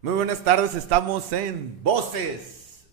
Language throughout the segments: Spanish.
Muy buenas tardes, estamos en Voces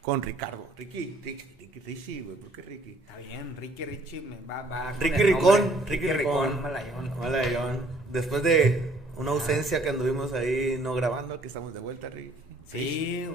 con Ricardo. Ricky, Ricky, Ricky, Ricky, güey, ¿por qué Ricky? Está bien, Ricky Richie me va, va Ricky Ricón. Ricky Ricón. Malayón. John. Después de una ausencia que anduvimos ahí no grabando, aquí estamos de vuelta, Ricky. Sí,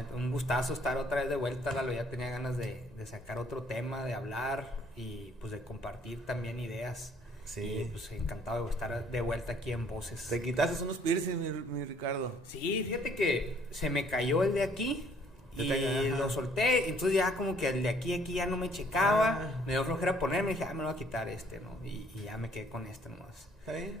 un, gustazo estar otra vez de vuelta, Lalo. Ya tenía ganas de, de sacar otro tema, de hablar y pues de compartir también ideas. Sí. Y pues encantado de estar de vuelta aquí en Voces. Te quitaste unos piercings, mi, mi Ricardo. Sí, fíjate que se me cayó el de aquí y ajá. lo solté. Entonces ya como que el de aquí aquí ya no me checaba. Ah. Me dio flojera ponerme dije, ah, me lo voy a quitar este, ¿no? Y, y ya me quedé con este nomás. ¿Está bien?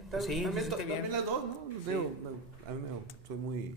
¿Está Sí, también, sí, está bien. también las dos, ¿no? Sí. Digo, me- a mí me, soy muy,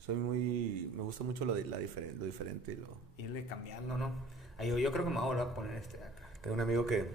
soy muy, me gusta mucho lo, de, la diferen- lo diferente y lo... Irle cambiando, ¿no? Ay, yo, yo creo que me voy a volver a poner este de acá. Tengo un amigo que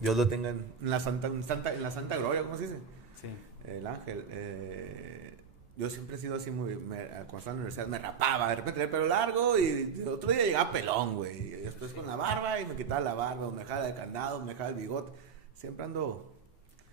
Dios lo tenga en la Santa, en Santa, en la Santa Gloria, ¿cómo se dice? Sí. El ángel. eh, yo siempre he sido así muy. Me, cuando estaba en la universidad me rapaba, de repente tenía el pelo largo y el otro día llegaba pelón, güey. Y después con la barba y me quitaba la barba, o me dejaba el candado, me dejaba el bigote. Siempre ando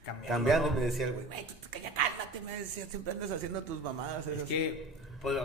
Cambiando. cambiando. me decía el güey, güey, ya cálmate, me decía, siempre andas haciendo tus mamadas. Es esas". que, pues,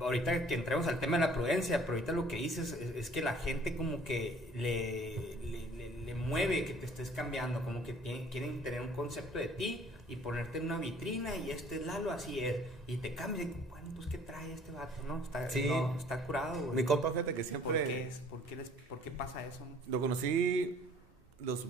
ahorita que entremos al tema de la prudencia, pero ahorita lo que dices es, es que la gente como que le, le, le- mueve que te estés cambiando, como que tienen- quieren tener un concepto de ti y ponerte en una vitrina y este es Lalo, así es, y te cambian, bueno, pues ¿qué trae este vato, no? Está, Sí. no, está curado, güey. Mi compa, fíjate que ¿Por siempre. qué, es? ¿Por, qué les- ¿Por qué pasa eso? Lo conocí los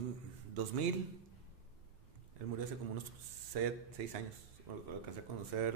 2000. Él murió hace como unos 6 años. Lo alcancé a conocer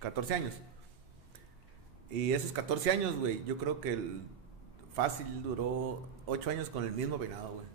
14 años. Y esos 14 años, güey, yo creo que el fácil duró 8 años con el mismo peinado, güey.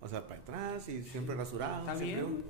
O sea, para atrás y siempre rasurado. Está siempre bien.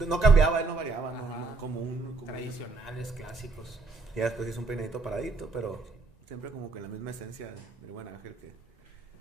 un- No cambiaba, él no variaba, no, como un... como Tradicionales, clásicos. Y después hizo un peinadito paradito, pero siempre como que la misma esencia del buen ángel que,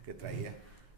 que traía.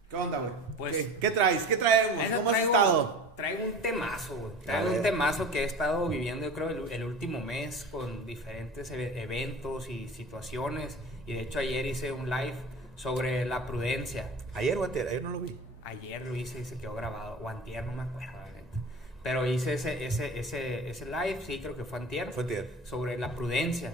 ¿Qué onda, güey? Pues- ¿Qué, qué traes? ¿Qué traemos? ¿Cómo has traigo- estado? Traigo un temazo, güey. Traigo un temazo que he estado viviendo, yo creo, el, el último mes con diferentes e- eventos y situaciones. Y de hecho, ayer hice un live sobre la prudencia. Ayer o antes, ayer no lo vi. Ayer lo hice y se quedó grabado. O antier, no me acuerdo, la neta. Pero hice ese, ese, ese, ese live, sí, creo que fue antier. Fue antier. sobre la prudencia,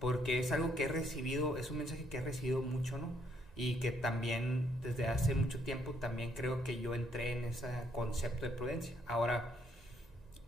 porque es algo que he recibido, es un mensaje que he recibido mucho, ¿no? Y que también desde hace mucho tiempo también creo que yo entré en ese concepto de prudencia. Ahora,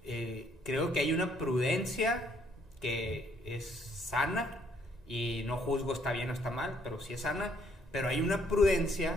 eh, creo que hay una prudencia que es sana y no juzgo está bien o está mal, pero sí es sana, pero hay una prudencia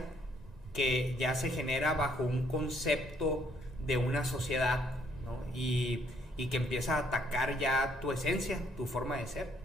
que ya se genera bajo un concepto de una sociedad, ¿no? Y, y que empieza a atacar ya tu esencia, tu forma de ser.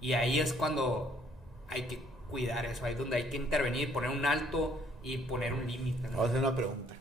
Y ahí es cuando hay que cuidar eso, ahí es donde hay que intervenir, poner un alto y poner un límite. ¿no? Voy a hacer una pregunta.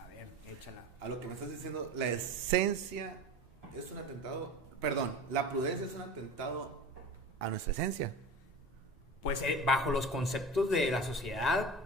A ver, échala. A lo que me estás diciendo, la esencia es un atentado. Perdón, la prudencia es un atentado a nuestra esencia. Pues eh, bajo los conceptos de la sociedad,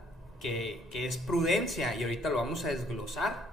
que, que es prudencia, y ahorita lo vamos a desglosar,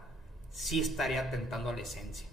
sí estaría atentando a la esencia.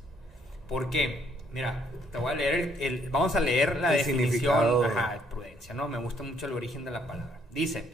¿Por qué? Mira, te voy a leer el, el- vamos a leer la El definición ajá, prudencia, ¿no? Me gusta mucho el origen de la palabra. Dice,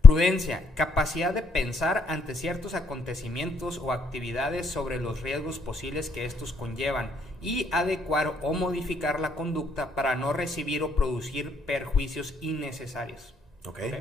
prudencia, capacidad de pensar ante ciertos acontecimientos o actividades sobre los riesgos posibles que estos conllevan y adecuar o modificar la conducta para no recibir o producir perjuicios innecesarios. Ok. ¿Ok?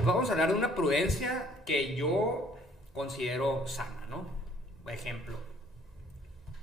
Pues vamos a hablar de una prudencia que yo considero sana, ¿no? Por ejemplo,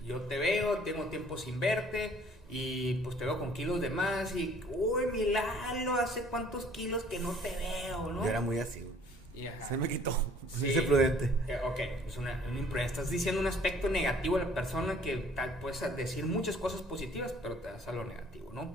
yo te veo, tengo tiempo sin verte y pues te veo con kilos de más y, uy, mi Lalo, hace cuántos kilos que no te veo, ¿no? Yo era muy así, güey. Se me quitó. Sí. Hice prudente. Eh, ok, es una, una imprudencia. Estás diciendo un aspecto negativo de la persona que tal puedes decir muchas cosas positivas, pero te das a lo negativo, ¿no?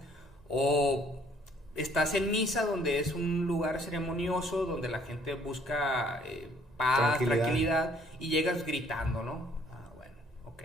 O estás en misa donde es un lugar ceremonioso, donde la gente busca eh, paz, Tranquilidad. tranquilidad. y llegas gritando, ¿no? Ah, bueno, ok.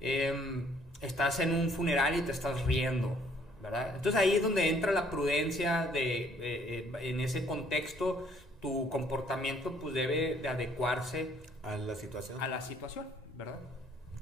Em, estás en un funeral y te estás riendo, ¿verdad? Entonces ahí es donde entra la prudencia de, eh, eh, en ese contexto, tu comportamiento pues debe de adecuarse A la situación. a la situación, ¿verdad?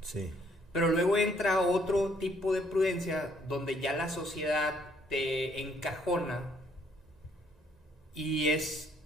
Sí. Pero luego entra otro tipo de prudencia donde ya la sociedad te encajona y es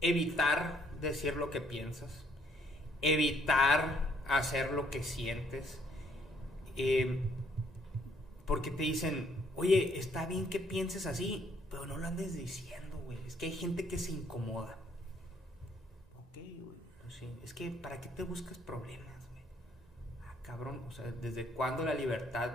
evitar decir lo que piensas, evitar hacer lo que sientes, eh, Porque te dicen, oye, está bien que pienses así, pero no lo andes diciendo, güey. Es que hay gente que se incomoda. Ok, güey. Pues sí. Es que, ¿para qué te buscas problemas, güey? Ah, cabrón. O sea, ¿desde cuándo la libertad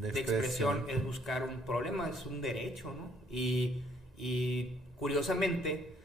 De de, expresión. expresión es buscar un problema? Es un derecho, ¿no? Y, y curiosamente,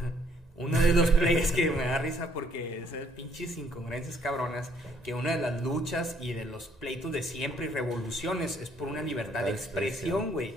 uno de los plays que me da risa porque es pinches incongruencias cabronas, que una de las luchas y de los pleitos de siempre y revoluciones es por una libertad de La expresión, güey.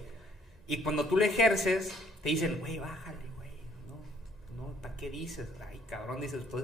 Y cuando tú le ejerces, te dicen, güey, bájale, güey. No, no, ¿para qué dices? Ay, cabrón, dices, pues,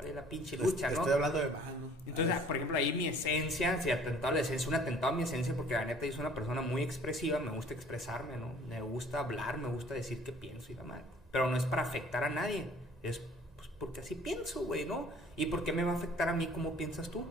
¿cuál es la pinche Uy, lucha, no? estoy hablando de mal, ¿no? Entonces, Ah, por ejemplo, ahí mi esencia, si atentado a la esencia, un atentado a mi esencia, porque la neta yo soy una persona muy expresiva, me gusta expresarme, ¿no? Me gusta hablar, me gusta decir qué pienso y la madre. Pero no es para afectar a nadie, es pues, porque así pienso, güey, ¿no? ¿Y por qué me va a afectar a mí cómo piensas tú?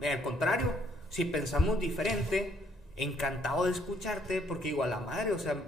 Al contrario, si pensamos diferente, encantado de escucharte, porque digo, a la madre, o sea,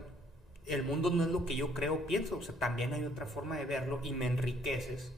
el mundo no es lo que yo creo, pienso, o sea, también hay otra forma de verlo y me enriqueces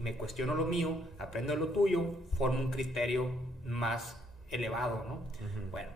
me cuestiono lo mío, aprendo lo tuyo, formo un criterio más elevado, ¿no? Bueno,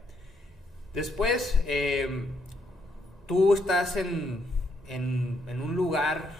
después eh, tú estás en, en, en un lugar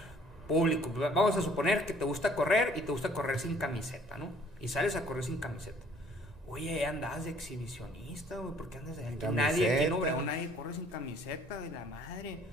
público, vamos a suponer que te gusta correr y te gusta correr sin camiseta, ¿no? Y sales a correr sin camiseta. Oye, andas de exhibicionista, güey, ¿por qué andas de aquí? Nadie, aquí. Obregón nadie corre sin camiseta, de la madre.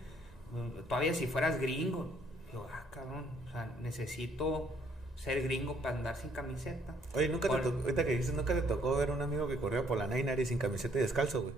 Todavía si fueras gringo. Digo, ah, cabrón, o sea, necesito ser gringo para andar sin camiseta. Oye, nunca te tocó, ahorita que dices, nunca te tocó ver un amigo que corría por la Nainari sin camiseta y descalzo, güey.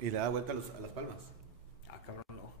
Y le da vuelta a, los- a las palmas. Ah, cabrón, no.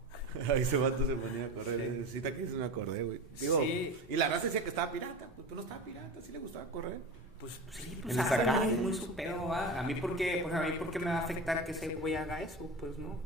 Ahí ese vato se ponía a correr. Sí. Que dices, me acordé, güey. Digo, Sí. Y la raza decía que estaba pirata. Pues, pues no estaba pirata, sí le gustaba correr. Pues sí, pues ah, sacar. muy, muy su pedo, ¿va? A mí, ¿por qué, pues, a mí, ¿por qué me va a afectar que ese güey haga eso? Pues no.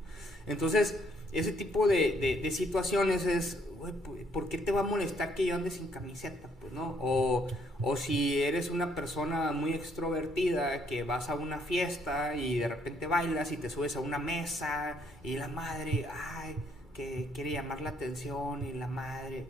Entonces, ese tipo de, de, de situaciones es, güey, ¿por qué te va a molestar que yo ande sin camiseta? Pues no. O, o si eres una persona muy extrovertida que vas a una fiesta y de repente bailas y te subes a una mesa y la madre, ay, que quiere llamar la atención y la madre.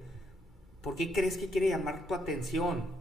¿Por qué crees que quiere llamar tu atención?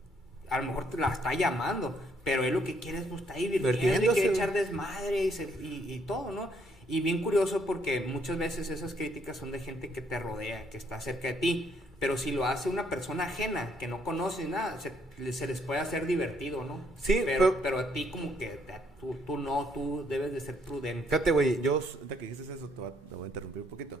A lo mejor te la está llamando, pero él lo que quiere es pues, está y Divirtiéndose. quiere echar desmadre y, se- y- y todo, ¿no? Y bien curioso porque muchas veces esas críticas son de gente que te rodea, que está cerca de ti, pero si lo hace una persona ajena, que no conoce nada, se, se les puede hacer divertido, ¿no? Sí, pero, pero- pero a ti como que tú, tú no, tú debes de ser prudente. Fíjate, güey, yo, ahorita que dijiste eso, te voy a, te voy a interrumpir un poquito.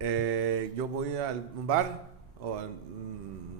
Eh, yo voy a un bar o a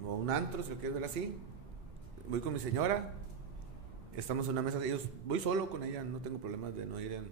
o un antro, si lo quieres ver así. Voy con mi señora. Estamos en una mesa. Ellos, voy solo con ella, no tengo problemas de no ir en,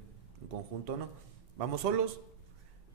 conjunto, ¿no? Vamos solos,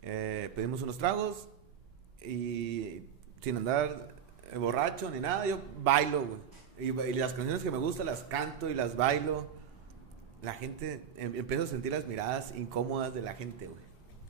eh, pedimos unos tragos y sin andar eh, borracho ni nada, yo bailo, güey. Y las canciones que me gustan las canto y las bailo. La gente, em- empiezo a sentir las miradas incómodas de la gente, güey.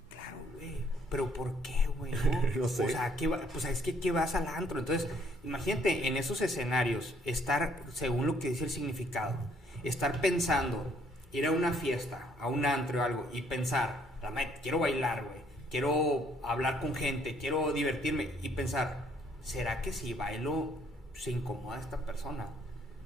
Claro, güey. Pero ¿por qué, güey? no? No sé. O sea, ¿qué va- pues es que ¿qué vas al antro? Entonces, imagínate en esos escenarios, estar, según lo que dice el significado, estar pensando, ir a una fiesta, a un antro o algo, y pensar, la madre, quiero bailar, güey. Quiero hablar con gente, quiero divertirme. Y pensar, ¿será que si bailo se incomoda esta persona?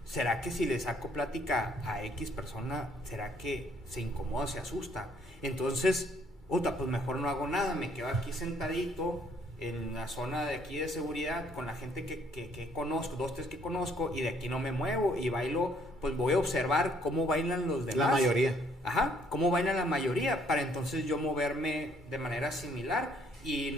¿Será que si le saco plática a X persona, será que se incomoda, se asusta? Entonces, puta, pues mejor no hago nada, me quedo aquí sentadito en la zona de aquí de seguridad con la gente que, que, que conozco, dos, tres que conozco, y de aquí no me muevo y bailo, pues voy a observar cómo bailan los demás. La mayoría. Ajá, cómo bailan la mayoría, para entonces yo moverme de manera similar y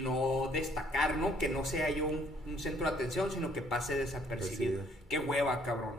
no destacar, ¿no? Que no sea yo un, un centro de atención, sino que pase desapercibido. Percibido. Qué hueva, cabrón.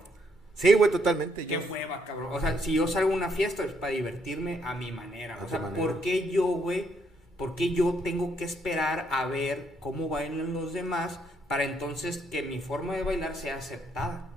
Sí, güey, totalmente. Qué Yo, hueva, cabrón. O sea, si yo salgo a una fiesta es para divertirme a mi manera. A O sea, manera. ¿por qué yo, güey? ¿Por qué yo tengo que esperar a ver cómo bailan los demás para entonces que mi forma de bailar sea aceptada?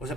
O sea,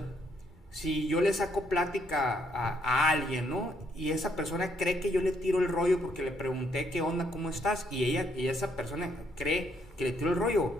si yo le saco plática a, a alguien, ¿no? Y esa persona cree que yo le tiro el rollo porque le pregunté qué onda, cómo estás, y ella y esa persona cree que le tiro el rollo,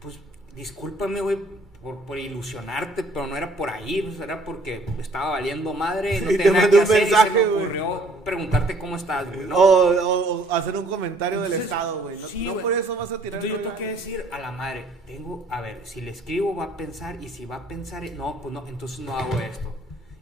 pues discúlpame, güey, por, por ilusionarte, pero no era por ahí, pues, era porque estaba valiendo madre, no Y te tenía nada que hacer y mensaje, se me ocurrió preguntarte cómo estás, güey, ¿no? o, o- o hacer un comentario del estado, güey. No, sí, no por eso vas a tirar Entonces yo tengo que decir a la madre, tengo, a ver, si le escribo va a pensar y si va a pensar, no, pues no, entonces no hago esto.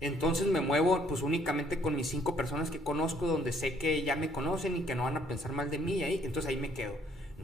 Entonces me muevo pues únicamente con mis cinco personas que conozco, donde sé que ya me conocen y que no van a pensar mal de mí, ahí, entonces ahí me quedo.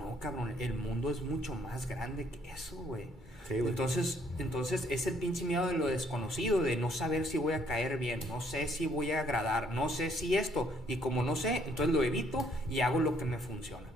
No, cabrón, el mundo es mucho más grande que eso, güey. entonces, entonces es el pinche miedo de lo desconocido, de no saber si voy a caer bien, no sé si voy a agradar, no sé si esto, y como no sé, entonces lo evito y hago lo que me funciona.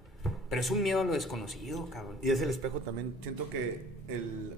Pero es un miedo a lo desconocido, cabrón. Y es el espejo también. Siento que el.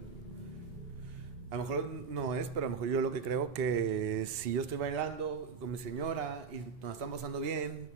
A lo mejor no es, pero a lo mejor yo lo que creo que si yo estoy bailando con mi señora y nos estamos pasando bien,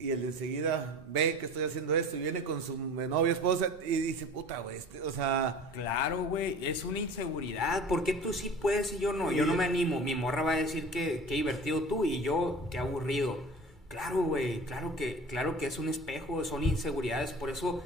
y él enseguida ve que estoy haciendo esto y viene con su novia esposa y dice, puta, güey, este, o sea... Claro, güey, es una inseguridad. ¿Por qué tú sí puedes y yo no? Yo no me animo. Mi morra va a decir que, que divertido tú y yo, qué aburrido. Claro, güey, claro que, claro que es un espejo, son inseguridades, por eso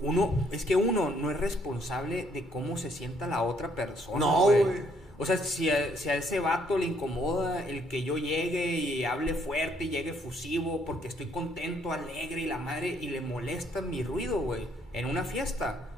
uno, es que uno no es responsable de cómo se sienta la otra persona. No, güey. O sea, si a, si a, ese vato le incomoda el que yo llegue y hable fuerte y llegue fusivo porque estoy contento, alegre y la madre y le molesta mi ruido, güey, en una fiesta,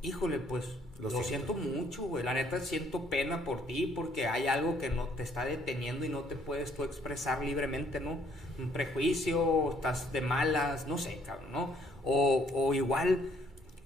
híjole, pues lo, siento. mucho, güey. La neta siento pena por ti porque hay algo que no te está deteniendo y no te puedes tú expresar libremente, ¿no? Un prejuicio, estás de malas, no sé, cabrón, ¿no? O, o igual,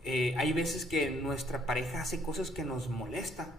eh, hay veces que nuestra pareja hace cosas que nos molesta,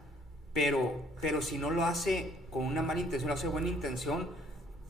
pero, pero si no lo hace con una mala intención, lo hace buena intención,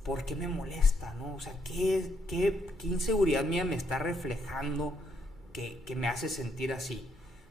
¿por qué me molesta, no? O sea, ¿qué, qué, qué inseguridad mía me está reflejando que, que me hace sentir así?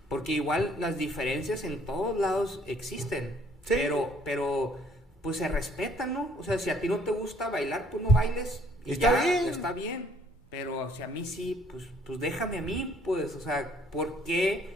Porque igual las diferencias en todos lados existen. Pero, pero, pues se respetan, ¿no? O sea, si a ti no te gusta bailar, pues no bailes. Y está bien. Está bien. Pero si a mí sí, pues, pues déjame a mí, pues, o sea, ¿por qué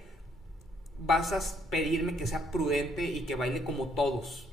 vas a pedirme que sea prudente y que baile como todos?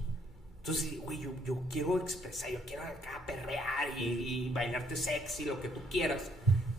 Entonces, güey, yo, yo, quiero expresar, yo quiero acá perrear y, y bailarte sexy, lo que tú quieras.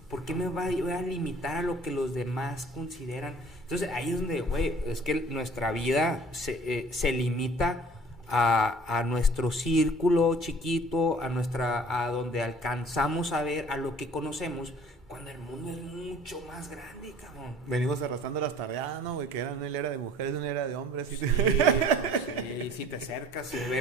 ¿Por qué me voy a limitar a lo que los demás consideran? Entonces ahí es donde, güey, es que nuestra vida se, eh, limita a, a, nuestro círculo chiquito, a nuestra, a donde alcanzamos a ver, a lo que conocemos, cuando el mundo es mucho más grande, cabrón. Venimos arrastrando las tareas, ¿no? Güey, que era una era de mujeres, una era de hombres. Y sí, sí, si te acercas se ve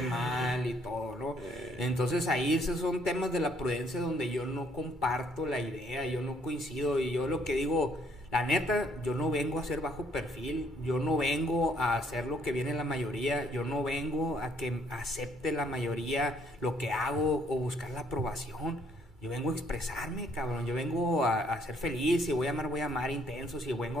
mal y todo, ¿no? Entonces ahí esos son temas de la prudencia donde yo no comparto la idea, yo no coincido y yo lo que digo la neta, yo no vengo a ser bajo perfil, yo no vengo a hacer lo que viene la mayoría, yo no vengo a que acepte la mayoría lo que hago o buscar la aprobación. Yo vengo a expresarme, cabrón. Yo vengo a, ser feliz. Si voy a amar, voy a amar intenso. Si vengo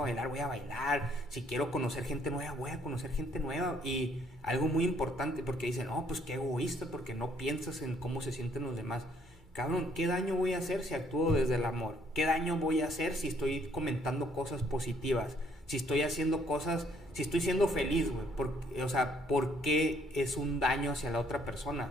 a bailar, voy a bailar. Si quiero conocer gente nueva, voy a conocer gente nueva. Y algo muy importante, porque dicen, no, pues qué egoísta, porque no piensas en cómo se sienten los demás. Cabrón, ¿qué daño voy a hacer si actúo desde el amor? ¿Qué daño voy a hacer si estoy comentando cosas positivas? Si estoy haciendo cosas, si estoy siendo feliz, güey. O sea, ¿por qué es un daño hacia la otra persona?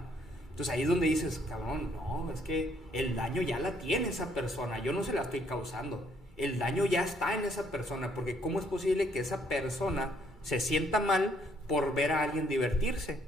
Entonces ahí es donde dices, cabrón, no, es que el daño ya la tiene esa persona, yo no se la estoy causando. El daño ya está en esa persona, porque ¿cómo es posible que esa persona se sienta mal por ver a alguien divertirse?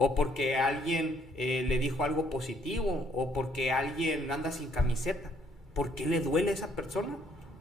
o porque alguien eh, le dijo algo positivo, o porque alguien anda sin camiseta. ¿Por qué le duele a esa persona?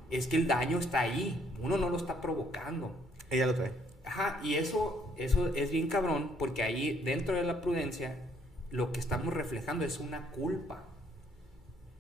Es que el daño está ahí, uno no lo está provocando. Ella lo trae. Ajá, y eso, eso es bien cabrón, porque ahí dentro de la prudencia, lo que estamos reflejando es una culpa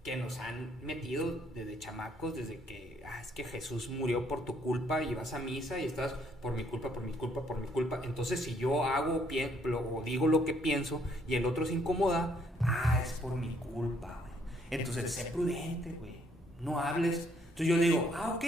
que nos han metido desde chamacos, desde que ah, es que Jesús murió por tu culpa y vas a misa y estás por mi culpa, por mi culpa, por mi culpa. Entonces, si yo hago o digo lo que pienso y el otro se incomoda, ah, es por mi culpa, güey. Entonces, sé prudente, güey. No hables. Entonces yo digo, ah, ok,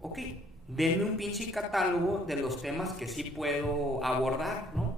ok. Denme un pinche catálogo de los temas que sí puedo abordar, ¿no?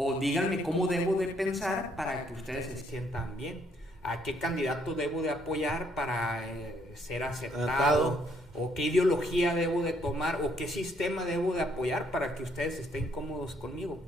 O díganme cómo debo de pensar para que ustedes se sientan bien a qué candidato debo de apoyar para eh, ser aceptado o qué ideología debo de tomar o qué sistema debo de apoyar para que ustedes estén cómodos conmigo.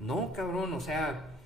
No, cabrón, o sea...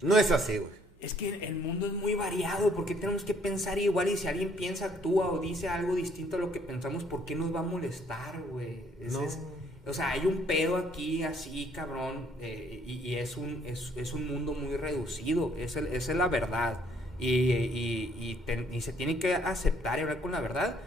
No es así, güey. Es que el mundo es muy variado, porque tenemos que pensar igual y si alguien piensa, actúa o dice algo distinto a lo que pensamos, ¿por qué nos va a molestar, güey? no. O sea, hay un pedo aquí así, cabrón, eh, y, es, un, es, un mundo muy reducido, esa es la verdad. Y, y, se tiene que aceptar y hablar con la verdad.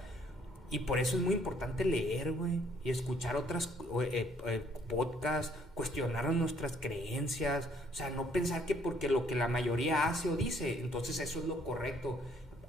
Y por eso es muy importante leer, güey, y escuchar otras eh, eh, podcasts, cuestionar nuestras creencias, o sea, no pensar que porque lo que la mayoría hace o dice, entonces eso es lo correcto.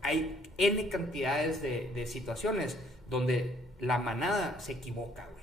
Hay N cantidades de, de situaciones donde la manada se equivoca, güey.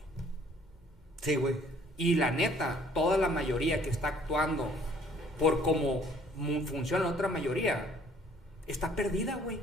Sí, güey. Y la neta, toda la mayoría que está actuando por cómo funciona la otra mayoría, está perdida, güey.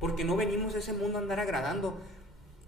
Porque no venimos a ese mundo a andar agradando.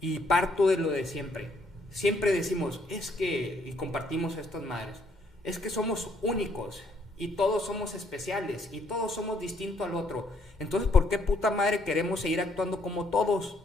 Y parto de lo de siempre. Siempre decimos, es que, y compartimos estas madres, es que somos únicos y todos somos especiales y todos somos distintos al otro. Entonces, ¿por qué puta madre queremos seguir actuando como todos?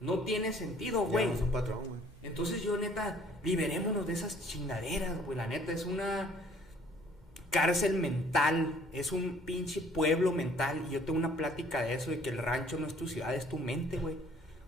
No tiene sentido, güey. un patrón, güey. Entonces yo, neta, liberémonos de esas chingaderas, güey. La neta, es una cárcel mental, es un pinche pueblo mental. Y yo tengo una plática de eso, de que el rancho no es tu ciudad, es tu mente, güey.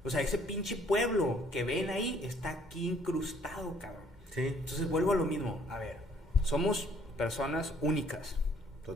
O sea, ese pinche pueblo que ven ahí está aquí incrustado, cabrón. Sí. Entonces vuelvo a lo mismo. A ver, somos personas únicas.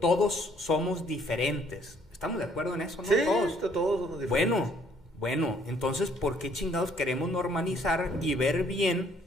Todos somos diferentes. ¿Estamos de acuerdo en eso? ¿no? Sí, todos. todos somos diferentes. Bueno, bueno, entonces, ¿por qué chingados queremos normalizar y ver bien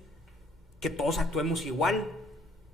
que todos actuemos igual?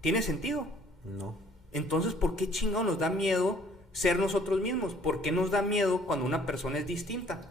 ¿Tiene sentido? No. Entonces, ¿por qué chingados nos da miedo ser nosotros mismos? ¿Por qué nos da miedo cuando una persona es distinta?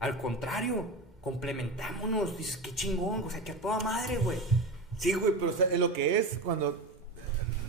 Al contrario, complementámonos. Dices, qué chingón, o sea, que a toda madre, güey. Sí, güey, pero lo que es cuando.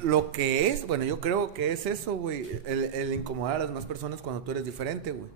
Lo que es, bueno, yo creo que es eso, güey. El, el incomodar a las demás personas cuando tú eres diferente, güey.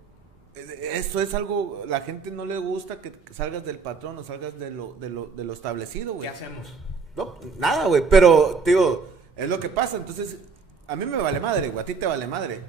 Eso es algo, la gente no le gusta que salgas del patrón o salgas de lo, de lo, de lo establecido, güey. ¿Qué hacemos? No, nada, güey, pero, tío, es lo que pasa. Entonces, a mí me vale madre, güey, a ti te vale madre.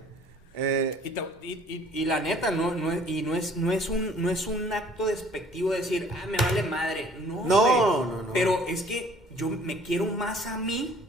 Eh, y, la neta, no, no, y no es, no, es un, no es un acto despectivo decir, ah, me vale madre. No, no, no, no. Pero es que yo me quiero más a mí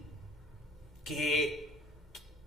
que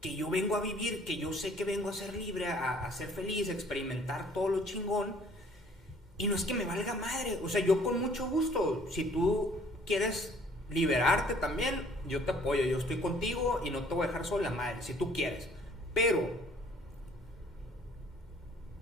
que yo vengo a vivir, que yo sé que vengo a ser libre, a, ser feliz, a experimentar todo lo chingón. Y no es que me valga madre, o sea, yo con mucho gusto, si tú quieres liberarte también, yo te apoyo, yo estoy contigo y no te voy a dejar sola madre, si tú quieres. Pero,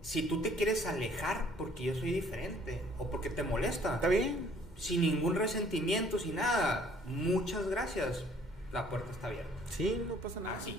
si tú te quieres alejar porque yo soy diferente o porque te molesta, está bien. Sin ningún resentimiento, sin nada, muchas gracias. La puerta está abierta. Sí, no pasa nada. Así.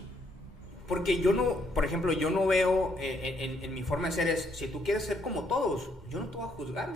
Porque yo no, por ejemplo, yo no veo eh, en, mi forma de ser es, si tú quieres ser como todos, yo no te voy a juzgar,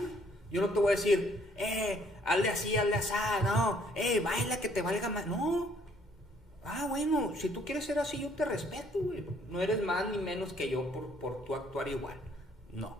Yo no te voy a decir, eh, hazle así, hazle así, no, eh, baila que te valga más. No. Ah, bueno, si tú quieres ser así, yo te respeto, güey. No eres más ni menos que yo por, por tu actuar igual. No.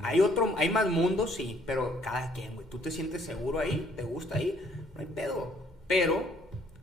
Hay otro, hay más mundos, sí, pero cada quien, güey. Tú te sientes seguro ahí, te gusta ahí, no hay pedo. Pero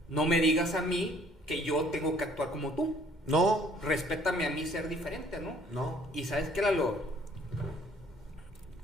no me digas a mí que yo tengo que actuar como tú. No. Respétame a mí ser diferente, ¿no? No. Y sabes qué era lo.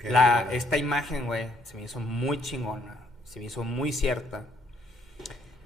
La, esta imagen, güey, se me hizo muy chingona. Se me hizo muy cierta.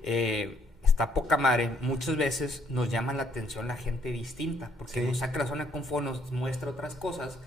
Eh, está poca madre. Muchas veces nos llama la atención la gente distinta. Porque nos saca la zona de confort, nos muestra otras cosas.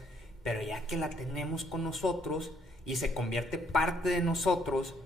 Pero ya que la tenemos con nosotros y se convierte parte de nosotros,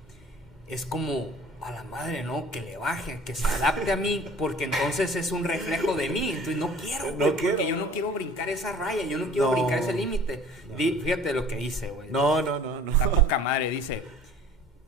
es como a la madre, ¿no? Que le baje, que se adapte a mí, porque entonces es un reflejo de mí. Entonces no quiero, no porque yo no quiero brincar esa raya, yo no quiero brincar ese límite. Fíjate lo que dice, güey. No, no, no, no. La poca madre dice,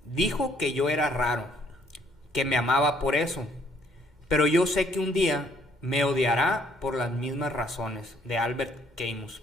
dijo que yo era raro, que me amaba por eso, pero yo sé que un día me odiará por las mismas razones, de Albert Camus.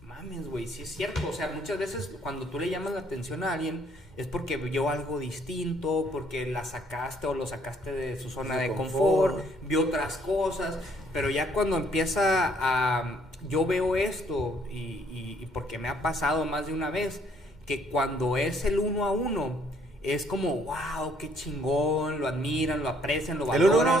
Mames, güey, sí es cierto, o sea, muchas veces cuando tú le llamas la atención a alguien, es porque vio algo distinto, porque la sacaste o lo sacaste de su zona de confort. vio otras cosas, pero ya cuando empieza a... Yo veo esto y, y, porque me ha pasado más de una vez, que cuando es el uno a uno, es como, wow, qué chingón, lo admiran, lo aprecian, lo valoran.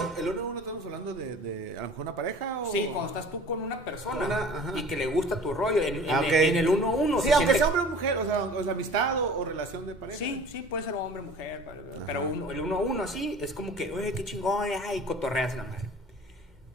¿El 1 a 1 estamos hablando de, de, a lo mejor una pareja? O... Sí, cuando estás tú con una persona y que le gusta tu rollo, en, ah, el 1 a 1. Sí, aunque sea hombre o mujer, o sea, o sea, amistad o, relación de pareja. Sí, sí, puede ser hombre o mujer, pero el 1 a 1 así es como que, oye, qué chingón, ay, cotorreas la madre.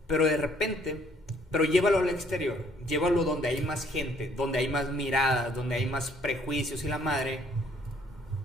Pero de repente, pero llévalo al exterior, llévalo donde hay más gente, donde hay más miradas, donde hay más prejuicios y la madre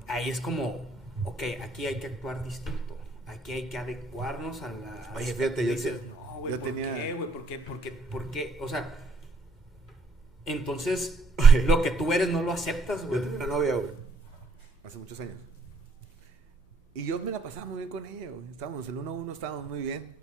ahí es como, ok, aquí hay que actuar distinto. Aquí hay que adecuarnos a la... Oye, fíjate, yo, dices, no, güey, ¿por tenía... qué, güey? ¿Por qué? ¿Por qué? ¿Por qué? O sea, Entonces, lo que tú eres no lo aceptas, Yo güey. tenía una novia, güey. Hace muchos años. Y yo me la pasaba muy bien con ella, güey. Estábamos el uno a uno, estábamos muy bien.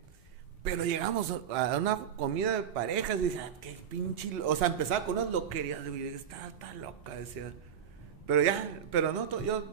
Pero llegamos a una comida de parejas y decía, "Ah, qué pinche. lo-". O sea, empezaba con unas loquerías, güey. Está, está loca, decía. Pero ya, pero no, yo.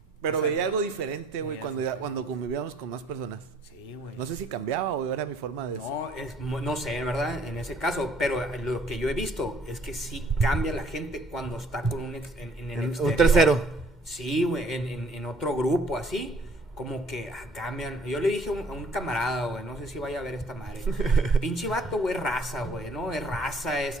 pero O sea, veía algo diferente, güey, cuando, ya- cuando convivíamos con más personas. Sí, güey. No sé si cambiaba o era mi forma de. No, es, no sé, ¿verdad? En ese caso, pero lo que yo he visto es que sí cambia la gente cuando está con un ex, en, en el En- un tercero. Sí, güey, en, en- en otro grupo así, como que ah, cambian. Yo le dije a un, a un camarada, güey, no sé si vaya a ver esta madre. Pinche vato, güey, raza, güey, ¿no? Es raza, es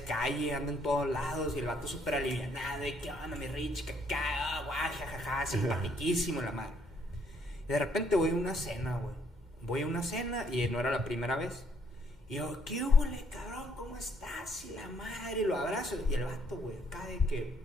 calle, anda en todos lados y el vato súper alivianado, de que onda, mi rich, caca, ah, guay, jajaja, simpatiquísimo la madre. Y de repente voy a una cena, güey. Voy a una cena y no era la primera vez. Y yo, ¿qué hubo, cabrón? ¿Cómo estás? Y la madre, lo abrazo. Y el vato, güey, acá de que.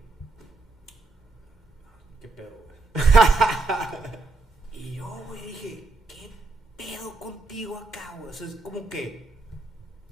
¿Qué pedo, güey? y yo, güey, dije, ¿qué pedo contigo acá, güey? O sea, es como que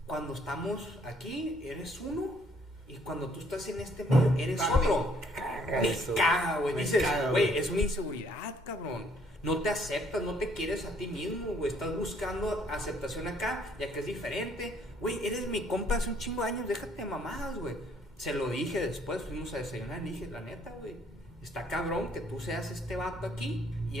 cuando estamos aquí, eres uno. Y cuando tú estás en este eres otro. Me caga, güey. Dices, güey. es una inseguridad, cabrón. No te aceptas, no te quieres a ti mismo, güey. Estás buscando aceptación acá, ya que es diferente. Güey, eres mi compa hace un chingo de años, déjate de mamadas, güey. Se lo dije después, fuimos a desayunar y dije, la neta, güey. Está cabrón que tú seas este vato aquí y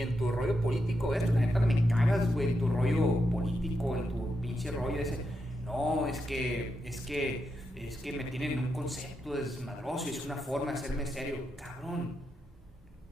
en tu rollo político, ¿ves? La neta me cagas, güey, en tu rollo político, en tu pinche rollo ese. No, es que, es que, es que me tienen un concepto desmadroso y es una forma de hacerme serio. Cabrón,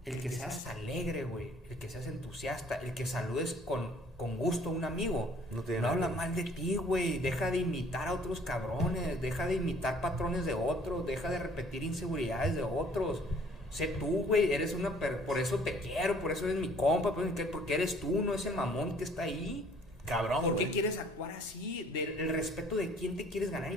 el que seas alegre, güey, el que seas entusiasta, el que saludes con, con gusto a un amigo, No no, habla que- mal de ti, güey, deja de imitar a otros cabrones, deja de imitar patrones de otros, deja de repetir inseguridades de otros. Sé tú, güey, eres una... per- por eso te quiero, por eso eres mi compa, por- porque eres tú, no ese mamón que está ahí. Cabrón, ¿Por qué quieres actuar así? Del el respeto de quién te quieres ganar y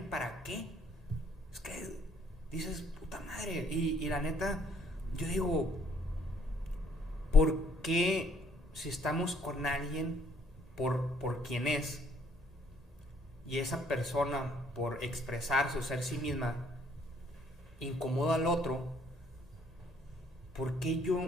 para qué. Es que dices, puta madre. Y, y la neta, yo digo, ¿por qué si estamos con alguien por, por quien es y esa persona por expresarse o ser sí misma incomoda al otro, ¿por qué yo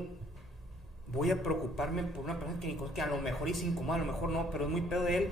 voy a preocuparme por una persona que, ni que a lo mejor es incómoda, a lo mejor no, pero es muy pedo de él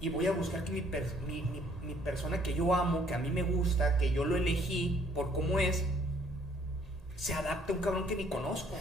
y voy a buscar que mi, pers- mi, mi- mi persona que yo amo, que a mí me gusta, que yo lo elegí por cómo es, se adapte a un cabrón que ni conozco.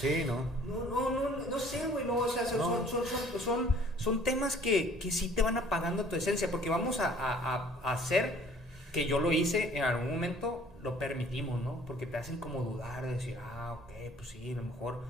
Sí, no. No, no, no, no sé, güey, no, o sea, son, No. son, son, son, son temas que, que sí te van apagando tu esencia, porque vamos a, a- a hacer que yo lo hice en algún momento, lo permitimos, ¿no? Porque te hacen como dudar, de decir, ah, ok, pues sí, a lo mejor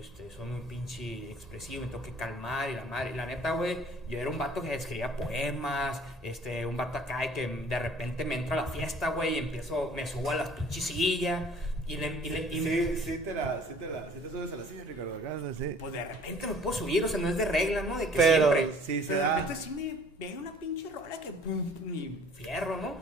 este, soy muy pinche expresivo, me tengo que calmar y la madre. Y la neta, güey, yo era un vato que escribía poemas, este, un vato acá y que de repente me entra a la fiesta, güey, y empiezo, me subo a las pinches sillas y le... Y le y Sí, sí te la, sí te la, sí te subes a la silla, Ricardo, acá, sí. pues de repente me puedo subir, o sea, no es de regla, ¿no? De que Pero siempre. sí se pero da. de repente sí me ve una pinche rola que pum, pum, y fierro, ¿no?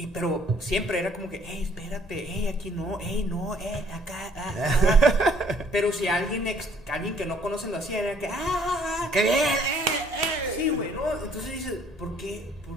Y pero siempre era como que, hey, espérate, hey, aquí no, hey, no, hey, acá, ah, ah". Pero si alguien, ex- alguien que no conoce lo hacía, era que, ah, ah, ah, ¡Qué bien! Sí, güey, ¿no? Entonces dices, ¿por qué, por,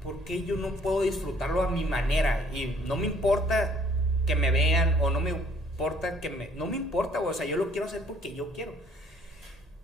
por qué yo no puedo disfrutarlo a mi manera? Y no me importa que me vean o no me importa que me... No me importa, güey, o sea, yo lo quiero hacer porque yo quiero.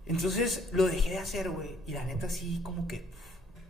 Entonces lo dejé de hacer, güey. Y la neta sí, como que...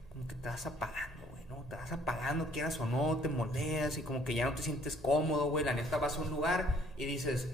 Como que te vas apagando, ¿no? Te vas apagando, quieras o no, te moldeas y como que ya no te sientes cómodo, güey. La neta vas a un lugar y dices,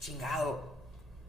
chingado,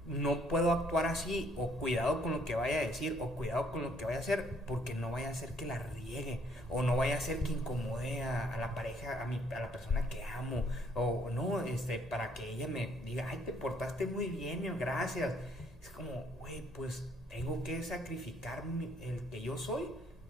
no puedo actuar así, o cuidado con lo que vaya a decir, o cuidado con lo que vaya a hacer, porque no vaya a hacer que la riegue, o no vaya a hacer que incomode a, la pareja, a, mi, a la persona que amo, o no, este, para que ella me diga, ay, te portaste muy bien, mi- gracias. Es como, güey, pues tengo que sacrificar el que yo soy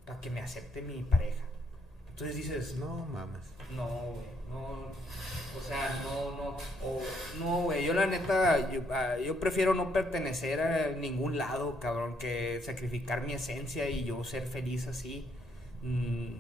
para que me acepte mi pareja. Entonces dices, No mames. no, güey, no. O sea, no, no. O, no, güey, yo la neta, yo, ah, yo prefiero no pertenecer a ningún lado, cabrón, que sacrificar mi esencia y yo ser feliz así. Mm,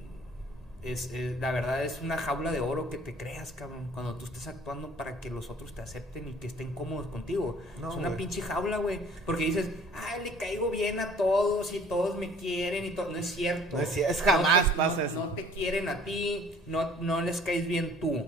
Es, es- la verdad es una jaula de oro que te creas, cabrón. Cuando tú estés actuando para que los otros te acepten y que estén cómodos contigo. No, es una pinche jaula, güey. Porque dices, ay, le caigo bien a todos y todos me quieren y todo. No es cierto. No es es jamás No te- pasa no- eso. No te quieren a ti, no, no les caes bien tú.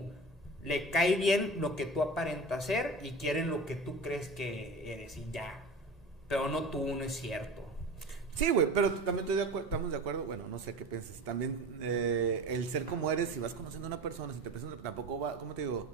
Le cae bien lo que tú aparentas ser y quieren lo que tú crees que eres y ya. Pero no tú, no es cierto. Sí, güey, pero también estoy de acuerdo, estamos de acuerdo, bueno, no sé qué piensas. También eh, el ser como eres, si vas conociendo a una persona, si te presentas, tampoco va, ¿cómo te digo?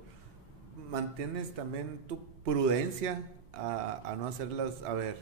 Mantienes también tu prudencia a, a no hacerlas, a ver,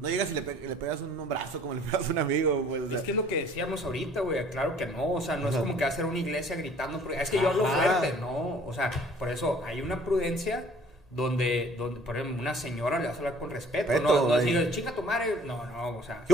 no llegas y le, pe- le pegas un brazo como le pegas a un amigo, pues, o sea, Es que es lo que decíamos ahorita, güey. Claro que no. O sea, no es Ajá. como que va a ser una iglesia gritando. Es que yo hablo Ajá. fuerte, no. O sea, por eso hay una prudencia donde, donde por ejemplo, una señora le vas a hablar con respeto. Respeto, no, no decir, chica tu madre. No, no, o sea.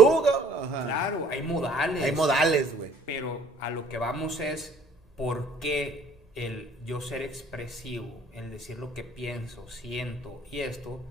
Ajá. Claro, hay modales. Hay modales, güey. Pero a lo que vamos es por qué el yo ser expresivo, el decir lo que pienso, siento y esto,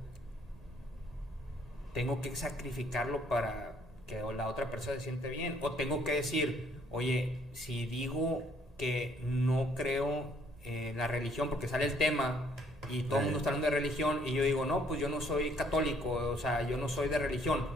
tengo que sacrificarlo para que la otra persona se siente bien. O tengo que decir, oye, si digo que no creo en la religión, porque sale el tema y todo el mundo está hablando de religión, y yo digo, no, pues yo no soy católico, o sea, yo no soy de religión.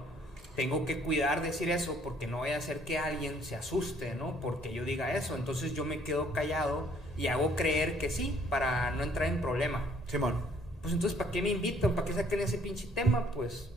Tengo que cuidar decir eso porque no vaya a hacer que alguien se asuste, ¿no? Porque yo diga eso. Entonces yo me quedo callado y hago creer que sí, para no entrar en problema. Simón. Pues entonces, ¿para qué me invitan? ¿Para qué saquen ese pinche tema? Pues.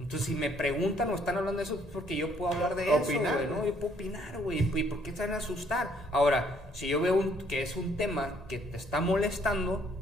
Entonces, si me preguntan o están hablando de eso, es porque yo puedo hablar de Opinar, eso, ¿no? Yo puedo opinar, güey. ¿Y por qué van a asustar? Ahora, si yo veo un- que es un tema que te está molestando,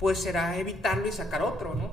pues será evitarlo y sacar otro, ¿no?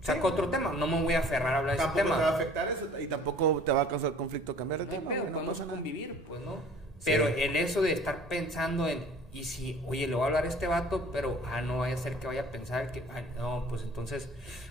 Saco otro tema. No me voy a aferrar a hablar de ese Tampoco tema. te va a afectar eso y tampoco te va a causar conflicto cambiar de No tema, güey, no podemos pasa convivir, pues, ¿no? Sí. Pero el eso de estar pensando en, y si, oye, le voy a hablar a este vato, pero, ah, no vaya a ser que vaya a pensar que, ah, no, pues entonces,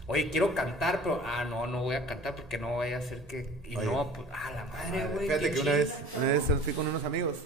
oye, quiero cantar, pero, ah, no, no voy a cantar porque no vaya a ser que, y Oye. no, pues, ah, la madre, güey. Fíjate que una vez, una vez fui con unos amigos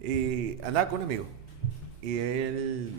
y andaba con un amigo y él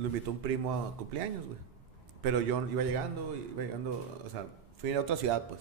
lo invitó un primo a cumpleaños, güey. Pero yo iba llegando, iba llegando, o sea, fui a otra ciudad, pues.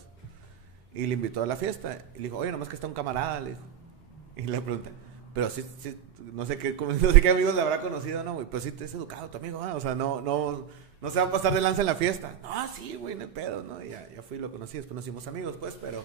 Y le invitó a la fiesta y le dijo, oye, nomás que está un camarada, le dijo. Y le pregunté, pero sí, no sé qué, no sé qué amigos le habrá conocido, ¿no, güey? Pero sí te es educado tu amigo, ¿va? O sea, no, no, no se va a pasar de lanza en la fiesta. No, sí, güey, no hay pedo, ¿no? Y ya, ya fui lo conocí, después nos hicimos amigos, pues, pero...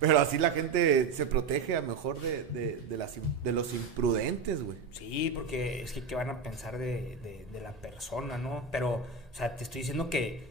Pero así la gente se protege a mejor de, de los imprudentes, güey. Sí, porque es que qué van a pensar de, de- de la persona, ¿no? Pero, o sea, te estoy diciendo que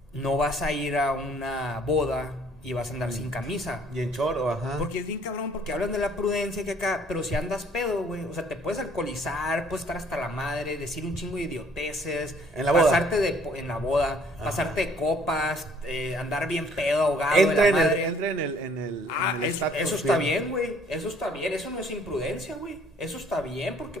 no vas a ir a una boda y vas a andar sin camisa. Y en choro, ajá. Porque es bien cabrón, porque hablan de la prudencia que acá, pero si andas pedo, güey, o sea, te puedes alcoholizar, puedes estar hasta la madre, decir un chingo de idioteces, En la boda. pasarte de, en la boda, Ajá. pasarte de copas, eh, andar bien pedo, ahogado entra, de en la el, madre. entra en el... En el Ah, en el eso, eso está bien, güey. Eso está bien. Eso no es imprudencia, güey. Eso está bien porque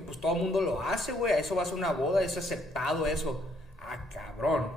pues todo el mundo lo hace, güey. A eso vas a una boda, es aceptado eso. Ah, cabrón.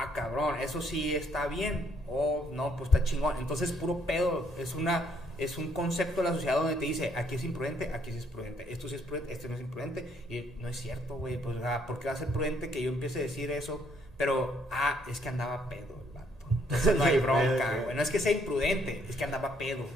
Ah, cabrón. Eso sí está bien. Oh, no, pues está chingón. Entonces, puro pedo. Es una... Es un concepto de la sociedad donde te dice, aquí es imprudente, aquí sí es prudente, esto sí es prudente, esto no es imprudente, y no es cierto, güey, pues, ah, ¿por qué va a ser prudente que yo empiece a decir eso? Pero, ah, es que andaba pedo el vato. Entonces no hay bronca, güey. No es que sea imprudente, es que andaba pedo.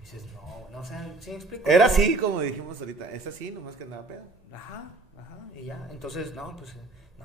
Dices, no, no, o sea, ¿sí me explico? Era así, como dijimos ahorita. Es así, nomás que andaba pedo. Ajá, ajá, y ya. Entonces, no, pues,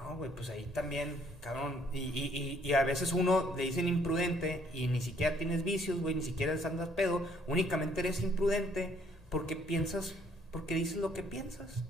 no, güey, pues ahí también, cabrón. Y, y, y, y a veces uno le dicen imprudente y ni siquiera tienes vicios, güey, ni siquiera andas pedo. Únicamente eres imprudente porque piensas, porque dices lo que piensas.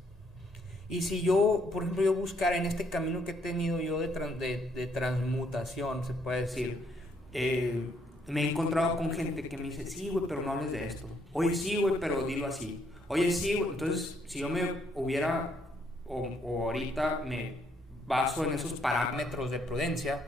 Y si yo, por ejemplo, yo buscara en este camino que he tenido yo de, tran- de, de transmutación, se puede decir, eh, me he encontrado con gente que me dice, sí, güey, pero no hables de esto. Oye, sí, güey, pero dilo así. Oye, sí, güey. Entonces, si yo me hubiera, o, o ahorita me baso en esos parámetros de prudencia,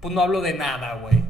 pues no hablo de nada, güey.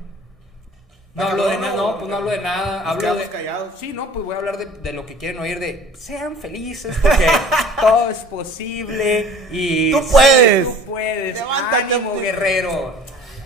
No Ah, hablo de nada, no, pues no hablo de nada. Hablo de, callados. Sí, no, pues voy a hablar de, de lo que quieren oír, de sean felices porque todo es posible y... ¡Tú sí, puedes! tú puedes, Levántate, ánimo, tú- guerrero.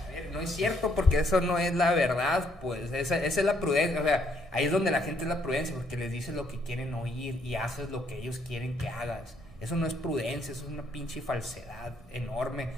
A ver, no es cierto porque eso no es la verdad, pues esa, esa es la prudencia, o sea, ahí es donde la gente es la prudencia porque les dices lo que quieren oír y haces lo que ellos quieren que hagas. Eso no es prudencia, eso es una pinche falsedad enorme.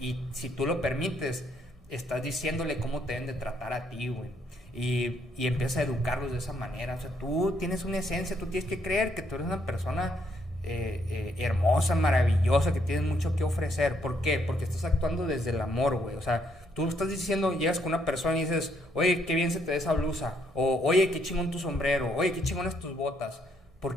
Y si tú lo permites, estás diciéndole cómo te deben de tratar a ti, güey. Y, y empieza a educarlos de esa manera. O sea, tú tienes una esencia, tú tienes que creer que tú eres una persona eh, eh, hermosa, maravillosa, que tienes mucho que ofrecer. ¿Por qué? Porque estás actuando desde el amor, güey. O sea, tú estás diciendo, llegas con una persona y dices, oye, qué bien se te ve esa blusa. O, oye, qué chingón tu sombrero. Oye, qué chingonas tus botas. ¿Por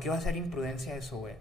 qué va a ser imprudencia eso, güey?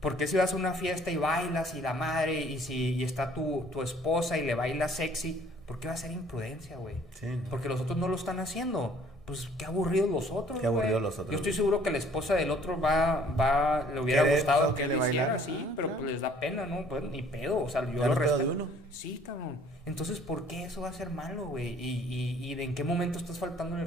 Porque si vas a una fiesta y bailas y la madre y si y está tu, tu esposa y le baila sexy, ¿por qué va a ser imprudencia, güey? Sí, no. Porque los otros no lo están haciendo. Pues qué aburridos los otros. Qué aburridos los otros, Yo estoy seguro que la esposa del otro va, va, le hubiera gustado que que le le hiciera así, Ah, pero claro. pues les da pena, ¿no? Pues ni pedo, o sea, yo lo pedo de respeto. uno. Sí, cabrón. Entonces, ¿por qué eso va a ser malo, güey? ¿Y, y, y de en qué momento estás faltando el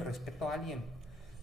respeto a alguien?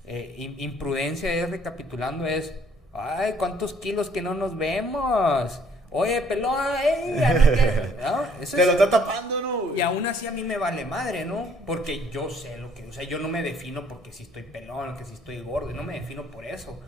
Eh, im- imprudencia es, recapitulando, es, ay, ¿cuántos kilos que no nos vemos? Oye, pelón, ey, no quiero-". ¿No? Eso Te es- lo está tapando, ¿no? y aún así a mí me vale madre, ¿no? Porque yo sé lo que, o sea, yo no me defino porque si estoy pelón, que si estoy gordo, no me defino por eso.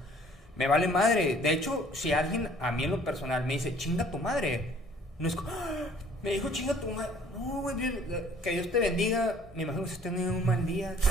Me vale madre. De hecho, si alguien a mí en lo personal me dice, chinga tu madre, no es como, "Ah, me dijo chinga tu madre. No, güey, que Dios te bendiga. Me imagino que se teniendo un mal día. O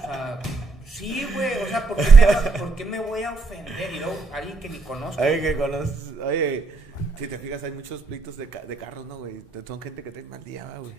sea, sí, güey, o sea, ¿por qué, me, por qué me voy a ofender? Y luego alguien que ni conozco. Oye, que conoces. Oye, si te fijas, hay muchos pleitos de, de carros, ¿no, güey? Son gente que trae mal día, güey.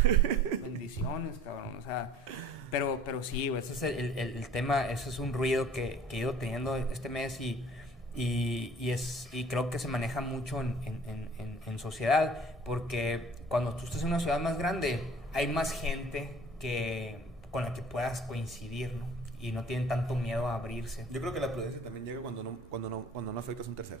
Bendiciones, cabrón. O sea, pero, pero sí, güey, ese es el, el- el tema, ese es un ruido que, que he ido teniendo este mes y, y, y es, y creo que se maneja mucho en, en- en- en- en sociedad, porque cuando tú estás en una ciudad más grande, hay más gente que, con la que puedas coincidir, ¿no? Y no tienen tanto miedo a abrirse. Yo creo que la prudencia también llega cuando no, cuando no, cuando no afectas a un tercero.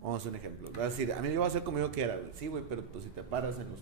Vamos a hacer un ejemplo. Vas a decir, a mí yo voy a hacer como yo quiera. güey. Sí, güey, pero pues si te paras en, los-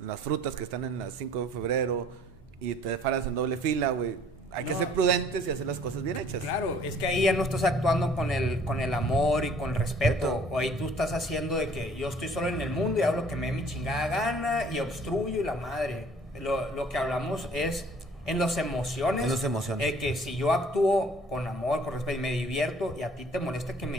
en las frutas que están en las 5 de febrero y te paras en doble fila, güey. Hay que No. ser prudentes y hacer las cosas bien hechas. Claro, es que ahí ya no estás actuando con el, con el amor y con el respeto. O ahí tú estás haciendo de que yo estoy solo en el mundo y hago lo que me dé mi chingada gana y obstruyo y la madre. Lo, lo que hablamos es en las emociones. En las emociones. eh, que si yo actúo con amor, con respeto y me divierto y a ti te molesta que me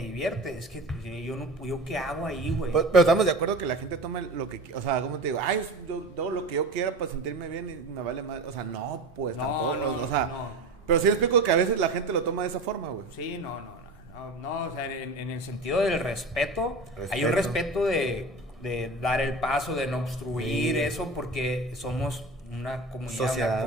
divierte, es que yo no, yo qué hago ahí, güey. Pero, pero estamos de acuerdo que la gente toma lo que O sea, como te digo, ay, yo hago lo que yo quiera para sentirme bien y me vale más. O sea, no, pues No, tampoco. no, o sea, no. pero sí explico que a veces la gente lo toma de esa forma, güey. Sí, no, no, no, no, no, o sea, en, en el sentido del respeto, hay un respeto de, de dar el paso, de no obstruir Sí. eso, porque somos una comunidad, Sociedad, una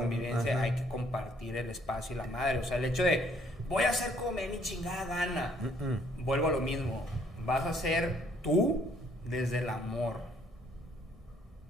convivencia, ajá. hay que compartir el espacio y la madre, o sea, el hecho de voy a hacer como me dé mi chingada gana, vuelvo a lo mismo, vas a ser tú desde el amor.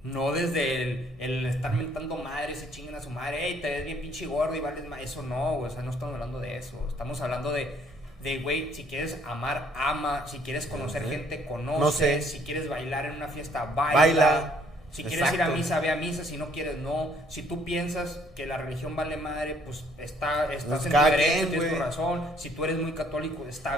No desde el, el estar mentando madre, se chingan a su madre, hey, te ves bien pinche gordo y vales más. Eso no, o sea, no estamos hablando de eso. Estamos hablando de, de, güey, si quieres amar, ama. Si quieres conocer gente, conoce. No sé. Si quieres bailar en una fiesta, baila. Baila. Si quieres ir a misa, ve a misa. Si no quieres, no. Si tú piensas que la religión vale madre, pues está, estás Pues en tu derecho, tienes tu razón. Si tú eres muy católico, está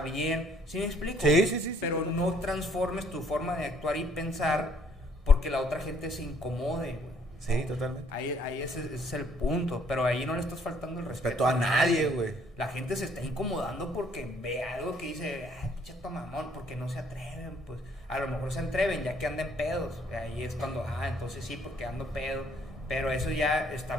bien. ¿Sí me explico? Sí, sí, sí, sí, Pero no transformes tu forma de actuar y pensar porque la otra gente se incomode, güey. Sí, totalmente. Ahí, ahí ese, ese es el punto, pero ahí no le estás faltando el Respeto respeto, a nadie, güey. La gente se está incomodando porque ve algo que dice, ay, pinche mamón, porque no se atreven, pues a lo mejor se atreven ya que andan pedos. Ahí es cuando, ah, entonces sí, porque ando pedo. Pero eso ya está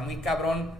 muy cabrón.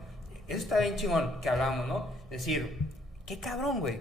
Eso está bien chingón que hablábamos, ¿no? Decir, qué cabrón, güey.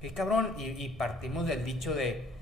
Qué cabrón. Y, y partimos del dicho de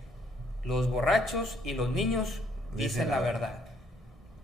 los borrachos y los niños dicen, la verdad.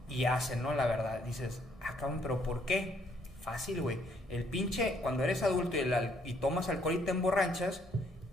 Y hacen, ¿no? La verdad. Dices, ah, cabrón, pero ¿por qué? Fácil, güey. El pinche, cuando eres adulto y, el al- y tomas alcohol y te emborrachas,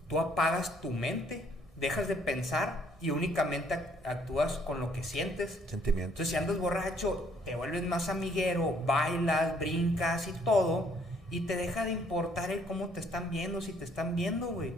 tú apagas tu mente, dejas de pensar y únicamente ac- actúas con lo que sientes. Sentimientos. Entonces, si andas borracho, te vuelves más amiguero, bailas, brincas y todo, y te deja de importar el cómo te están viendo, si te están viendo, güey.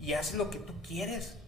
Y haces lo que tú quieres.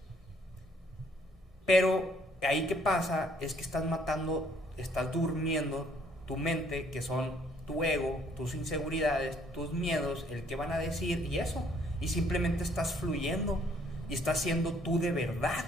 Pero ahí que pasa es que estás matando, estás durmiendo tu mente, que son tu ego, tus inseguridades, tus miedos, el que van a decir y eso. Y simplemente estás fluyendo y estás siendo tú de verdad.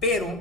Pero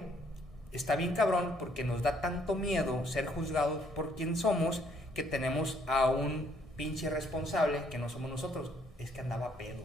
está bien cabrón porque nos da tanto miedo ser juzgados por quien somos que tenemos a un pinche responsable que no somos nosotros. Es que andaba pedo.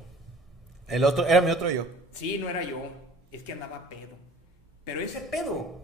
El otro, era mi otro yo. Sí, no era yo, es que andaba pedo. Pero ese pedo,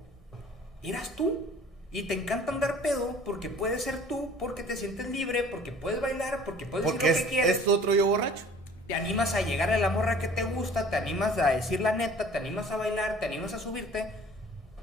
eras tú. Y te encanta andar pedo porque puedes ser tú, porque te sientes libre, porque puedes bailar, porque puedes Porque decir lo es, que quieres. es otro yo borracho. Te animas a llegar a la morra que te gusta, te animas a decir la neta, te animas a bailar, te animas a subirte,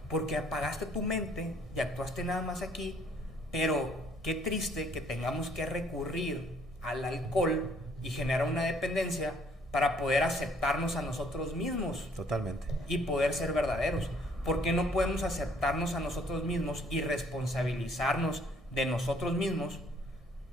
porque apagaste tu mente y actuaste nada más aquí. Pero qué triste que tengamos que recurrir al alcohol y generar una dependencia para poder aceptarnos a nosotros mismos Totalmente. y poder ser verdaderos. ¿Por qué no podemos aceptarnos a nosotros mismos y responsabilizarnos de nosotros mismos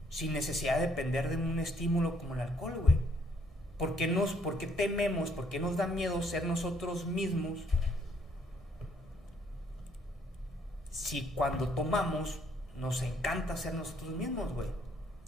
sin necesidad de depender de un estímulo como el alcohol, güey? ¿Por qué, nos, ¿Por qué tememos, por qué nos da miedo ser nosotros mismos si cuando tomamos nos encanta ser nosotros mismos, güey?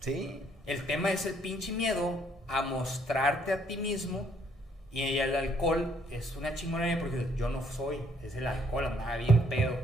Sí. El tema es el pinche miedo a mostrarte a ti mismo y el alcohol es una chingonería porque yo no soy, es el alcohol, andaba bien pedo.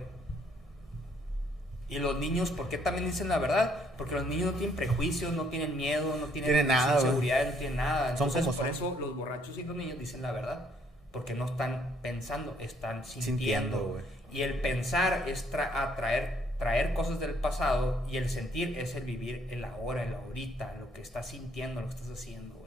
Y los niños, ¿por qué también dicen la verdad? Porque los niños no tienen prejuicios, no tienen miedo, no tienen, Tienen nada, güey. inseguridades, no tienen nada. Entonces, por son. eso los borrachos y los niños dicen la verdad. Porque no están pensando, están sintiendo. Sintiendo, y el pensar es tra- atraer, traer cosas del pasado y el sentir es el vivir el ahora, el ahorita, lo que estás sintiendo, lo que estás haciendo.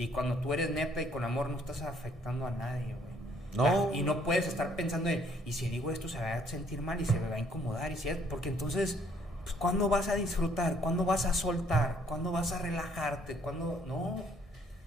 Y cuando tú eres neta y con amor no estás afectando a nadie, güey. No. La- Y no puedes estar pensando en, y si digo esto se va a sentir mal y se me va a incomodar, y si es, porque entonces, pues, ¿cuándo vas a disfrutar? ¿Cuándo vas a soltar? ¿Cuándo vas a relajarte? ¿Cuándo? No.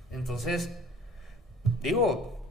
Entonces, digo,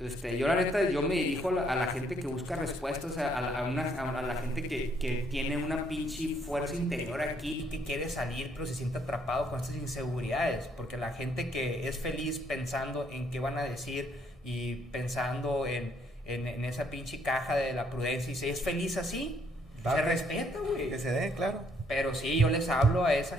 este, yo la neta, yo me dirijo a la, gente que busca respuestas, a, a la- a una- a la gente que, que tiene una pinche fuerza interior aquí y que quiere salir, pero se siente atrapado con estas inseguridades. Porque la gente que es feliz pensando en qué van a decir y pensando en, en, en esa pinche caja de la prudencia y si es feliz así, se respeta, güey. Que se dé, claro. Pero sí, yo les hablo a esa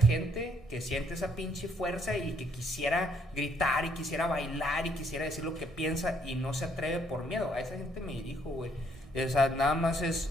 gente que siente esa pinche fuerza y que quisiera gritar y quisiera bailar y quisiera decir lo que piensa y no se atreve por miedo. A esa gente me dirijo, güey. O sea, nada más es...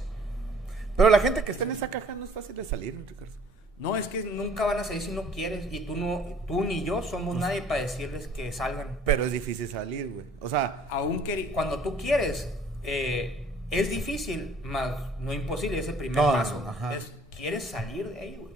Pero la gente que está en esa caja no es fácil de salir, Ricardo. No, es que nunca van a salir si no quieres y tú, no, tú ni yo somos nadie para decirles que salgan. Pero es difícil salir, güey. O sea, Aún cuando tú quieres, eh, es difícil, más no imposible, es el primer No, paso. no, ajá. Es, quieres salir de ahí, güey.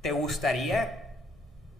¿Te gustaría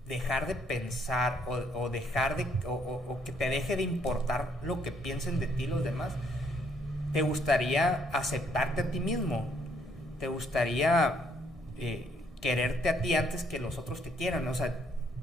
dejar de pensar o, dejar de, o, que te deje de importar lo que piensen de ti los demás? ¿Te gustaría aceptarte a ti mismo? ¿Te gustaría eh, quererte a ti antes que los otros te quieran? O sea,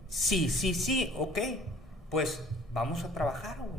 sí, sí, sí, ok, pues vamos a trabajar, güey.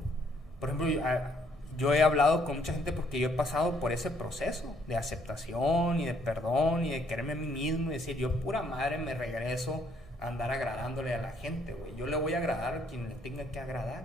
Por ejemplo, a- yo he hablado con mucha gente porque yo he pasado por ese proceso de aceptación y de perdón y de quererme a mí mismo y decir, yo pura madre me regreso a andar agradándole a la gente, güey. Yo le voy a agradar a quien le tenga que agradar.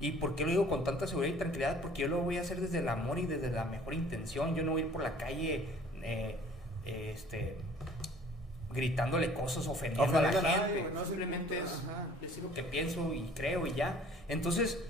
¿Y por qué lo digo con tanta seguridad y tranquilidad? Porque yo lo voy a hacer desde el amor y desde la mejor intención. Yo no voy a ir por la calle eh, eh, este, gritándole cosas, ofendiendo, a la gente. nadie, no, simplemente es Ajá. decir lo que pienso y creo y ya. Entonces,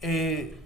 eh,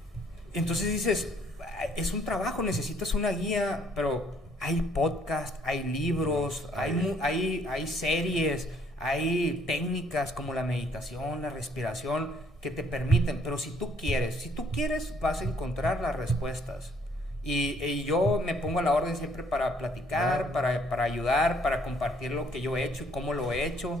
entonces dices, "Ay, es un trabajo, necesitas una guía, pero hay podcast, hay libros, hay, hay, hay series, hay técnicas como la meditación, la respiración que te permiten, pero si tú quieres, si tú quieres vas a encontrar las respuestas. Y, y yo me pongo a la orden siempre para platicar, para, para ayudar, para compartir lo que yo he hecho y cómo lo he hecho.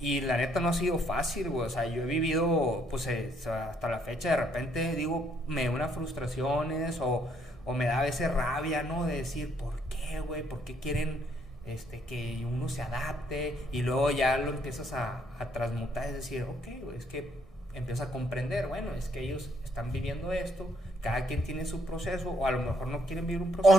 Y la neta no ha sido fácil, güey. O sea, yo he vivido, pues, eh, hasta la fecha, de repente, digo, me da unas frustraciones o, o me da a veces rabia, ¿no? De decir, ¿por qué, güey? ¿Por qué quieren este, que uno se adapte? Y luego ya lo empiezas a, a transmutar, es decir, ok, güey, es que empiezas a comprender, bueno, es que ellos están viviendo esto, cada quien tiene su proceso, o a lo mejor no quieren vivir un proceso. o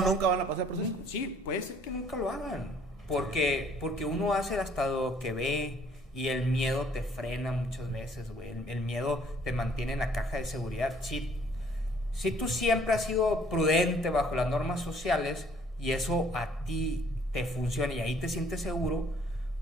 nunca van a pasar por eso. Sí, puede ser que nunca lo hagan. Porque, porque uno hace hasta lo que ve y el miedo te frena muchas veces, güey. El, el miedo te mantiene en la caja de seguridad. Si, si tú siempre has sido prudente bajo las normas sociales y eso a ti te funciona y ahí te sientes seguro,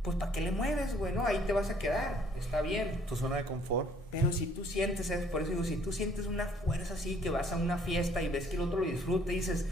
pues ¿para qué le mueves, güey? No, ahí te vas a quedar. Está bien. Tu zona de confort. Pero si tú sientes, ¿sabes? por eso digo, si tú sientes una fuerza así, que vas a una fiesta y ves que el otro lo disfruta y dices,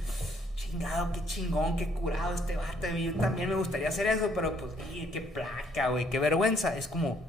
chingado, qué chingón, qué curado este vato, yo también me gustaría hacer eso, pero pues, y qué placa, güey, qué vergüenza. Es como,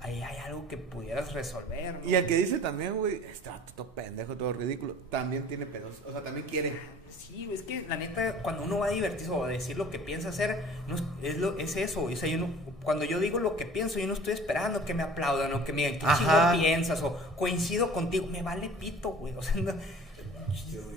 ahí hay algo que pudieras resolver. ¿no? Y el que dice también, güey, está todo pendejo, todo ridículo, también tiene pedos. O sea, también quiere. Sí, es que la neta, cuando uno va a divertirse o a decir lo que piensa hacer, no es, es, lo, es eso. O sea, yo no- cuando yo digo lo que pienso, yo no estoy esperando que me aplaudan o que me digan, ¿qué Ajá. chingo piensas? O coincido contigo. Me vale pito, güey. O sea, no-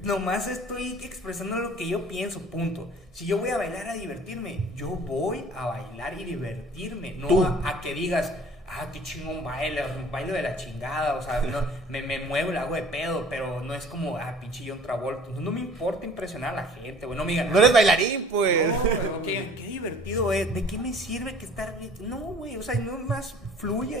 nomás estoy expresando lo que yo pienso, punto. Si yo voy a bailar a divertirme, yo voy a bailar y divertirme. No a, a que digas, ah, qué chingón baile, o sea, un baile de la chingada, o sea, no, me, me muevo, le hago de pedo, pero no es como, ah, pinche John Travolta. Entonces, no me importa impresionar a la gente, güey, no me digan, No eres bailarín, pues. no, güey, qué divertido, es, ¿de qué me sirve que estar? No, güey, o sea, no más fluye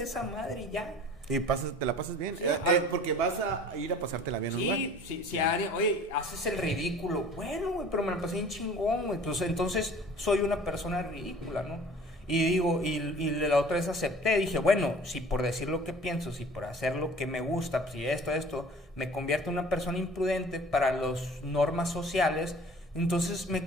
esa madre y ya. Y pasas, te la pasas bien. Sí, Eh, eh, porque vas a ir a pasártela bien, ¿no? Sí, sí, si alguien, oye, haces el ridículo, bueno, güey, pero me la pasé bien chingón, güey. Entonces, entonces soy una persona ridícula, ¿no? Y digo, y, y la otra vez acepté, dije, bueno, si por decir lo que pienso, si por hacer lo que me gusta, pues, si esto, esto, me convierto en una persona imprudente para las normas sociales, entonces me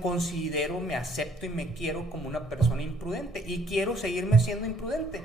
considero, me acepto y me quiero como una persona imprudente y quiero seguirme siendo imprudente.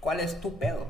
¿Cuál es tu pedo?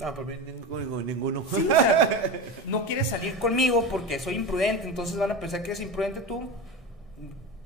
No, por mí ninguno. ninguno. Sí, o sea, no quieres salir conmigo porque soy imprudente, entonces van a pensar que eres imprudente tú.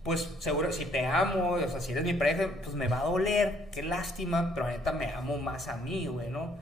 Pues seguro, si te amo, o sea, si eres mi pareja, pues me va a doler, qué lástima, pero neta me amo más a mí, güey, ¿no?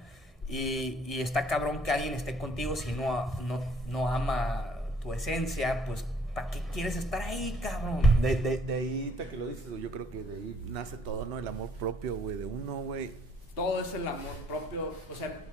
Y, y está cabrón que alguien esté contigo si no, no, no ama tu esencia, pues ¿para qué quieres estar ahí, cabrón? De, de, de ahí, ahorita que lo dices, güey, yo creo que de ahí nace todo, ¿no? El amor propio, güey, de uno, güey. todo es el amor propio. O sea,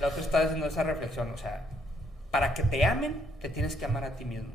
la otra está haciendo esa reflexión. O sea, para que te amen, te tienes que amar a ti mismo.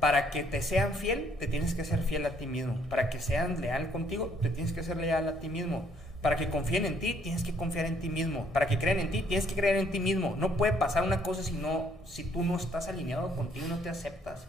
Para que te sean fiel, te tienes que ser fiel a ti mismo. Para que sean leal contigo, te tienes que ser leal a ti mismo. Para que confíen en ti, tienes que confiar en ti mismo. Para que crean en ti, tienes que creer en ti mismo. No puede pasar una cosa si, no, si tú no estás alineado contigo, no te aceptas.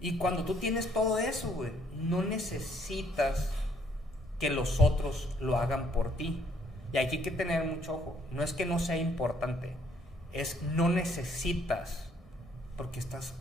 Y cuando tú tienes todo eso, güey, no necesitas que los otros lo hagan por ti. Y aquí hay que tener mucho ojo. No es que no sea importante, es no necesitas, porque estás,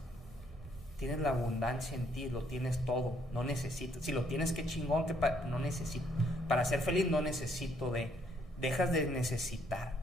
tienes la abundancia en ti, lo tienes todo, no necesitas. Si lo tienes, qué chingón, que no necesito. Para ser feliz no necesito de, dejas de necesitar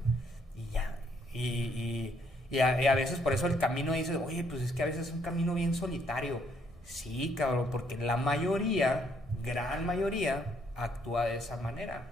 y ya. Y, y- a, y a veces por eso el camino dices, oye, pues es que a veces es un camino bien solitario. Sí, cabrón, porque la mayoría, gran mayoría, actúa de esa manera.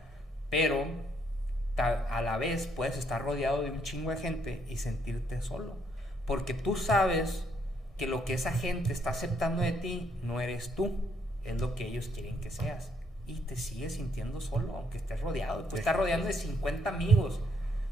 Pero a la vez puedes estar rodeado de un chingo de gente y sentirte solo. Porque tú sabes que lo que esa gente está aceptando de ti no eres tú, es lo que ellos quieren que seas. Y te sigues sintiendo solo, aunque estés rodeado. Tú estás rodeado de 50 amigos,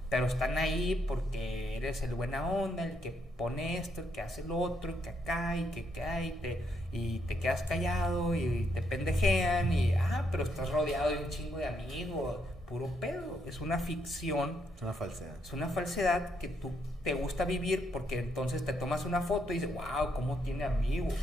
pero están ahí porque eres el buena onda, el que pone esto, el que hace lo otro, el que acá y que acá y te, y te quedas callado y te pendejean y, ah, pero estás rodeado de un chingo de amigos, puro pedo. Es una ficción Es una falsedad. es una falsedad que tú te gusta vivir porque entonces te tomas una foto y dices, wow, ¿cómo tiene amigos?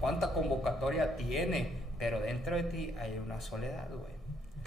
¿Cuánta convocatoria tiene? Pero dentro de ti hay una soledad, güey.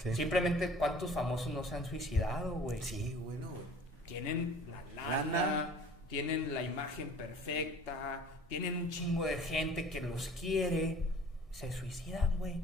Sí. Simplemente, ¿cuántos famosos no se han suicidado, güey? Sí, bueno, güey. Tienen la lana, Lana. tienen la imagen perfecta, tienen un chingo de gente que los quiere, se suicidan, güey.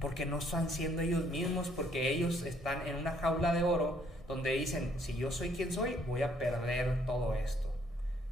Porque no están siendo ellos mismos, porque ellos están en una jaula de oro donde dicen, si yo soy quien soy, voy a perder todo esto.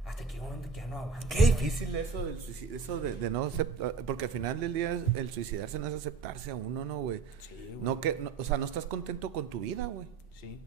Hasta que momento que ya no aguanto. Qué difícil eso del suicidio, eso de, de no aceptar, porque al final del día el suicidarse no es aceptarse a uno, ¿no, güey? Sí, güey. No que, no- o sea, no estás contento con tu vida, güey. Sí.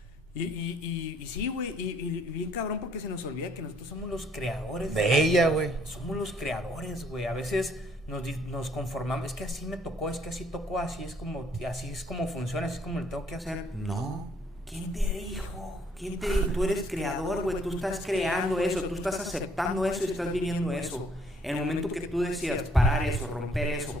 Y, y, y, y sí, güey, y, y bien cabrón porque se nos olvida que nosotros somos los creadores De la ella, güey. Somos los creadores, güey. A veces nos, nos conformamos, es que así me tocó, es que así tocó, así es como, así es como funciona, así es como le tengo que hacer. No. ¿Quién te dijo? ¿Quién te dijo? Tú eres creador, güey. Tú estás creando eso, tú estás aceptando eso y estás viviendo eso. En el momento que tú decidas parar eso, romper eso,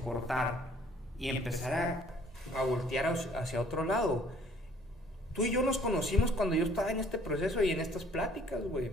cortar y empezar a, a voltear hacia otro lado. Tú y yo nos conocimos cuando yo estaba en este proceso y en estas pláticas, güey.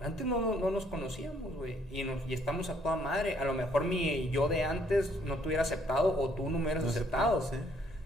Antes no, no, no nos conocíamos, güey. Y, nos- y estamos a toda madre. A lo mejor mi yo de antes no te hubiera aceptado o tú no me hubieras No aceptado. Sí.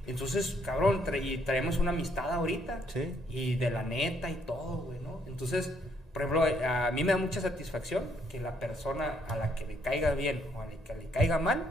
Entonces, cabrón, tra- y traemos una amistad ahorita. Sí. Y de la neta y todo, güey, ¿no? Entonces, por ejemplo, a mí me da mucha satisfacción que la persona a la que le caiga bien o a la que le caiga mal,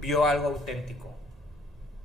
vio algo auténtico.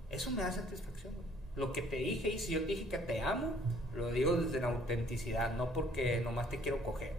Eso me da satisfacción, güey. Lo que te dije, y si yo te dije que te amo, lo digo desde la autenticidad, no porque nomás te quiero coger.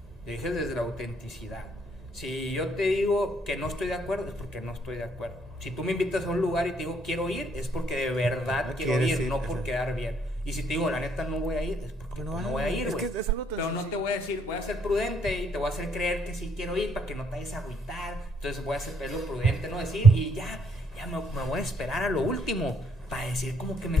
Lo dije desde la autenticidad. Si yo te digo que no estoy de acuerdo, es porque no estoy de acuerdo. Si tú me invitas a un lugar y te digo quiero ir, es porque de verdad No quiero ir, ir, no por quedar bien. Y si te digo la neta no voy a ir, es porque no, voy a ir, Es que es algo Pero no te voy a decir, voy a ser prudente y te voy a hacer creer que sí quiero ir para que no te vayas a agüitar. Entonces voy a hacer lo prudente, no decir, y ya, ya me, me voy a esperar a lo último para decir como que me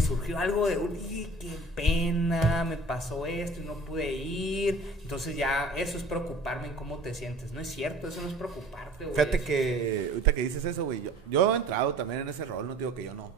surgió algo de, uy, qué pena, me pasó esto y no pude ir. Entonces ya, eso es preocuparme en cómo te sientes. No es cierto, eso no es preocuparte, güey. Fíjate que ahorita que dices eso, güey, yo, yo he entrado también en ese rol, no digo que yo no.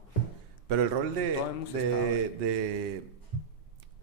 Pero el rol de, Todos hemos de, de,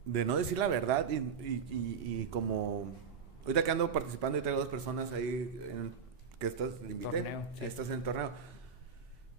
de no decir la verdad y, y, y- y como... Ahorita que ando participando y traigo dos personas ahí en, que estás, le invité, Torneo, sí. estás en el torneo.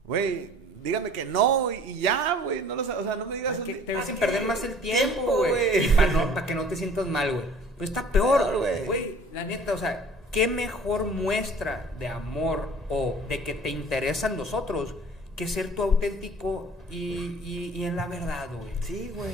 Güey, dígame que no y, ya, güey, no lo o sea, no me digas... Que te ves ¿para sin qué? perder más el tiempo, güey. Para no, pa' que no te sientas mal, güey. Pues está peor, Peor, güey. güey. La neta, o sea, ¿qué mejor muestra de amor o de que te interesan los otros que ser tú auténtico y, y, y en la verdad, güey? Sí, güey.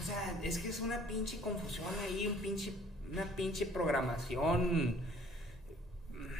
O sea, es que es una pinche confusión ahí, un pinche, una pinche programación.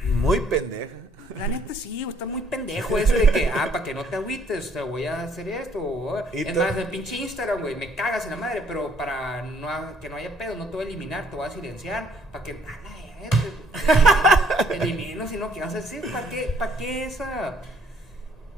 Muy pendeja. La neta sí, está muy pendejo eso de que, ah, para que no te agüites, te voy a hacer esto. o- Es más, el pinche Instagram, güey, me cagas en la madre, pero para no, que no haya pedo, no te voy a eliminar, te voy a silenciar, para que, ah, la verga, te elimino si no quieres decir, ¿para qué, para qué esa?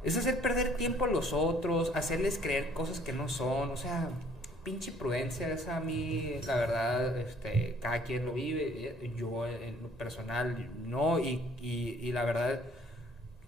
Es hacer perder tiempo a los otros, hacerles creer cosas que no son, o sea, pinche prudencia, esa a mí, la verdad, este, cada quien lo vive, eh, yo en lo personal no, y, y, la verdad,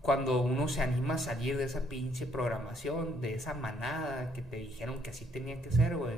cuando uno se anima a salir de esa pinche programación, de esa manada que te dijeron que así tenía que ser, güey,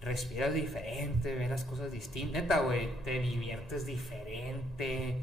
respiras diferente, ves las cosas distintas, neta, güey, te diviertes diferente,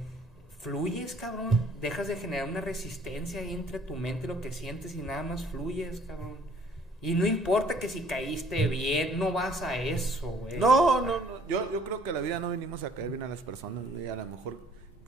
fluyes, cabrón, dejas de generar una resistencia ahí entre tu mente y lo que sientes y nada más fluyes, cabrón. Y no importa que si caíste bien, no vas a eso, güey. No, no, no. Yo, yo creo que la vida no venimos a caer bien a las personas, güey. A lo mejor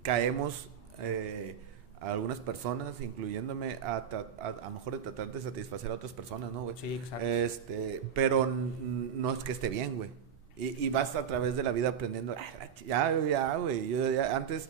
caemos eh, a algunas personas, incluyéndome, a, a, a lo mejor de tratar de satisfacer a otras personas, ¿no, güey? Sí, exacto. Este, pero no es que esté bien, güey. Y, y vas a través de la vida aprendiendo. "Ah, Ya, ya, güey. Yo ya antes,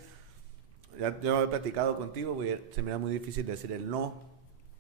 ya yo he platicado contigo, güey. Se me era muy difícil decir el no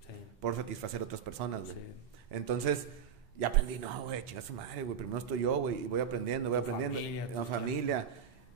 Sí, por satisfacer a otras personas, güey. sí. Entonces, ya aprendí, no, güey, chinga su madre, güey, primero estoy yo, güey, y voy aprendiendo, voy aprendiendo. familia, la familia.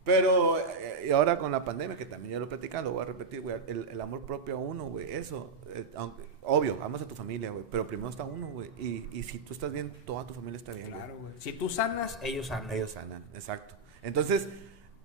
Pero, eh, y ahora con la pandemia, que también ya lo he platicado, voy a repetir, güey, el, el amor propio a uno, güey, eso, eh, aunque- obvio, amas a tu familia, güey, pero primero está uno, güey, y, y si tú estás bien, toda tu familia está bien, Claro, güey. güey. Si tú sanas, ellos sanan. Ellos sanan, exacto. Entonces,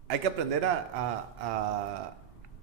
hay que aprender a, a, a,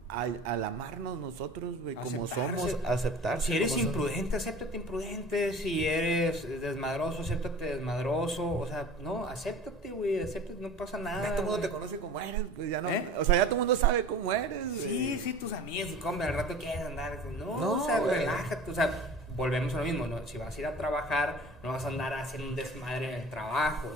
al amarnos nosotros, güey, como Aceptarse. somos, aceptar. Si eres imprudente, acéptate imprudente. Si eres desmadroso, acéptate desmadroso. O sea, no, acéptate, güey. Acéptate, no pasa nada. Ya todo el mundo te conoce como eres, pues ya no. ¿Eh? O sea, ya todo el mundo sabe cómo eres, güey. Sí, sí, tus amigos, compa, al rato quieres andar. No, No, o sea, güey. relájate. O sea, volvemos a lo mismo, ¿no? Si vas a ir a trabajar, no vas a andar haciendo un desmadre en el trabajo. O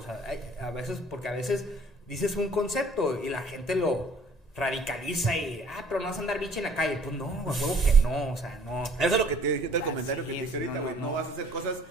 sea, hay- a veces, porque a veces dices un concepto y la gente lo radicaliza y, ah, pero no vas a andar biche en la calle. Pues no, a huevo que no, o sea, no. Eso es lo que te dije del Ah, comentario que te dije ahorita, güey. no, No, no. vas a hacer cosas.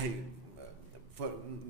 ay,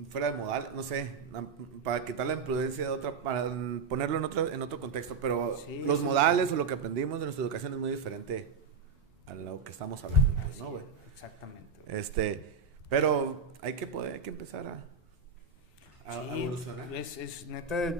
fuera de modal, no sé, para quitar la imprudencia de otra, para ponerlo en otro, en otro contexto, pero Sí, los sí. modales o lo que aprendimos de nuestra educación es muy diferente a lo que estamos hablando, pues, ¿no, güey? Exactamente. Este, pero hay que poder, hay que empezar a, a- evolucionar. Es, es neta.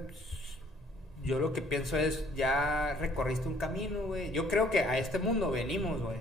Yo lo que pienso es, ya recorriste un camino, güey. Yo creo que a este mundo venimos, güey,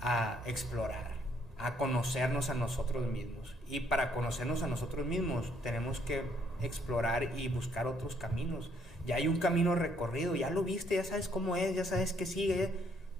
a explorar, a conocernos a nosotros mismos. Y para conocernos a nosotros mismos, tenemos que explorar y buscar otros caminos. Ya hay un camino recorrido, ya lo viste, ya sabes cómo es, ya sabes qué sigue.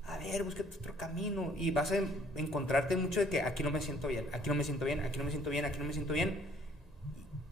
A ver, búscate otro camino. Y vas a en- encontrarte mucho de que aquí no me siento bien, aquí no me siento bien, aquí no me siento bien, aquí no me siento bien.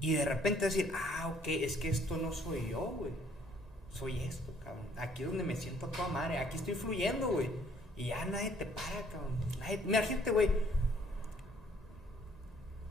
Y de repente decir, ah, ok, es que esto no soy yo, güey. Soy esto, cabrón. Aquí es donde me siento a toda madre. Aquí estoy fluyendo, güey. Y ya nadie te para, cabrón. Nadie... Mira, gente, güey.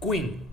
Queen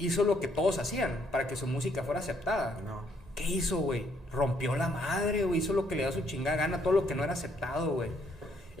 hizo lo que todos hacían para que su música fuera aceptada. No. ¿Qué hizo, güey? Rompió la madre, güey. Hizo lo que le da su chingada gana, todo lo que no era aceptado, güey.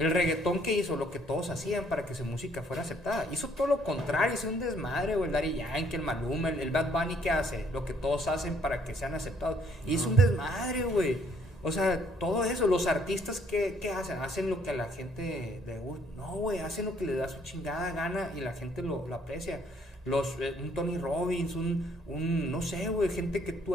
El reggaetón que hizo, lo que todos hacían para que su música fuera aceptada. Hizo todo lo contrario, hizo un desmadre, güey. El Daddy Yankee, el Maluma, el, Bad Bunny, ¿qué hace? Lo que todos hacen para que sean aceptados. Hizo un desmadre, güey. O sea, todo eso, los artistas, ¿qué, ¿qué, hacen? Hacen lo que a la gente le gusta. No, güey, hacen lo que le da su chingada gana y la gente lo, lo aprecia. Los, eh, un Tony Robbins, un, un no sé, güey, gente que tú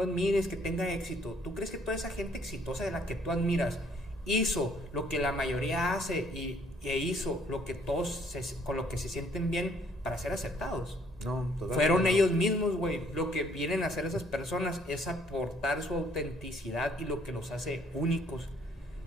admires, que tenga éxito. ¿Tú crees que toda esa gente exitosa de la que tú admiras hizo lo que la mayoría hace y, e hizo lo que todos con lo que se sienten bien para ser aceptados. No, Fueron ellos mismos, güey. Lo que vienen a hacer esas personas es aportar su autenticidad y lo que los hace únicos.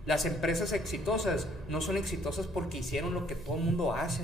Las empresas exitosas no son exitosas porque hicieron lo que todo el mundo hace.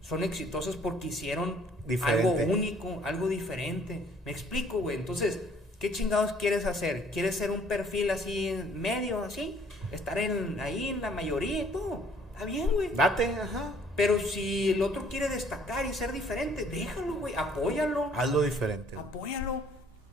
Son exitosas porque hicieron algo único, algo diferente. Me explico, güey. Entonces, ¿qué chingados quieres hacer? ¿Quieres ser un perfil así medio, así? Estar en, ahí en la mayoría y todo. Está bien, güey. Date, ajá. Pero si el otro quiere destacar y ser diferente, déjalo, güey. Apóyalo. Hazlo diferente. Apóyalo.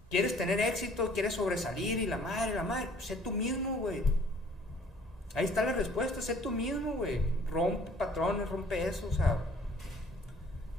¿Quieres tener éxito? ¿Quieres sobresalir? Y la madre, la madre. Sé tú mismo, güey. Ahí está la respuesta. Sé tú mismo, güey. Rompe patrones, rompe eso. O sea.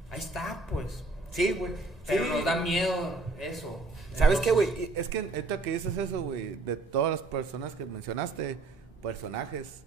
Ahí está, pues. Sí, güey. Pero nos da miedo eso. ¿Sabes qué, güey? Es que esto que dices eso, güey, de todas las personas que mencionaste, personajes.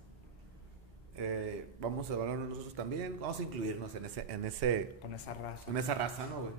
Eh, vamos a evaluar nosotros también. Vamos a incluirnos en ese, en ese. Con esa raza. En esa raza, ¿no, güey?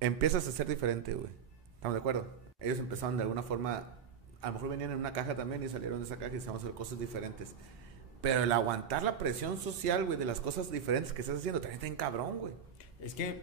Empiezas a ser diferente, güey. ¿Estamos de acuerdo? Ellos empezaron de alguna forma. A lo mejor venían en una caja también y salieron de esa caja y se a hacer cosas diferentes. Pero el aguantar la presión social, güey, de las cosas diferentes que estás haciendo, también está en cabrón, güey. Es que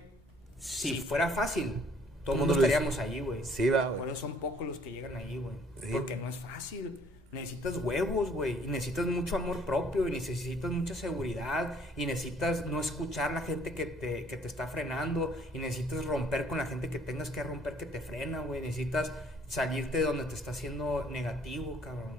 si fuera fácil, todo el mundo estaríamos ahí, güey. Sí, va, güey. Por son pocos los que llegan ahí, güey. Porque no es fácil necesitas huevos, güey, y necesitas mucho amor propio, y necesitas mucha seguridad, y necesitas no escuchar la gente que te, que te está frenando, y necesitas romper con la gente que tengas que romper que te frena, güey, necesitas salirte de donde te está haciendo negativo, cabrón.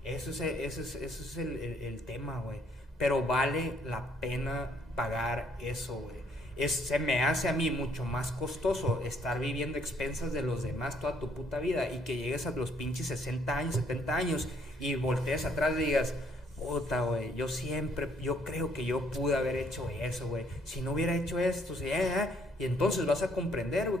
Eso es, eso es, eso es el, el tema, güey. Pero vale la pena pagar eso, güey se me hace a mí mucho más costoso estar viviendo expensas de los demás toda tu puta vida y que llegues a los pinches 60 años, 70 años y voltees atrás y digas, puta, güey, yo siempre, yo creo que yo pude haber hecho eso, güey. Si no hubiera hecho esto, sí, eh, y entonces vas a comprender, güey,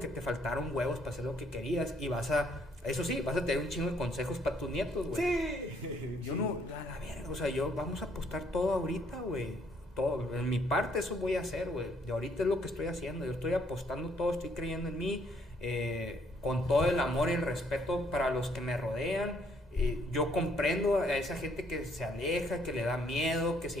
que te faltaron huevos para hacer lo que querías y vas a, eso sí, vas a tener un chingo de consejos para tus nietos, güey. Sí. Yo no, a la verga, o sea, yo, vamos a apostar todo ahorita, güey todo. En mi parte eso voy a hacer, güey. Y ahorita es lo que estoy haciendo. Yo estoy apostando todo, estoy creyendo en mí, eh, con todo el amor y el respeto para los que me rodean. Eh, yo comprendo a esa gente que se aleja, que le da miedo, que se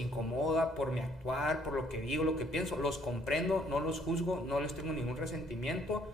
incomoda por mi actuar, por lo que digo, lo que pienso. Los comprendo, no los juzgo, no les tengo ningún resentimiento.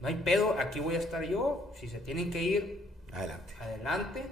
No hay pedo, aquí voy a estar yo. Si se tienen que ir, adelante. Adelante.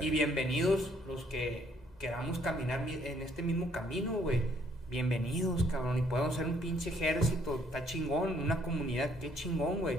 Y bienvenidos los que queramos caminar en este mismo camino, güey, bienvenidos, cabrón. Y podemos ser un pinche ejército, está chingón, una comunidad, qué chingón, güey.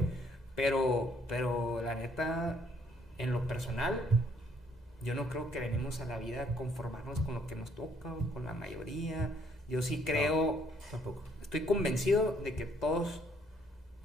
Pero, pero la neta, en lo personal, yo no creo que venimos a la vida a conformarnos con lo que nos toca, con la mayoría. Yo sí creo, tampoco. Estoy convencido de que todos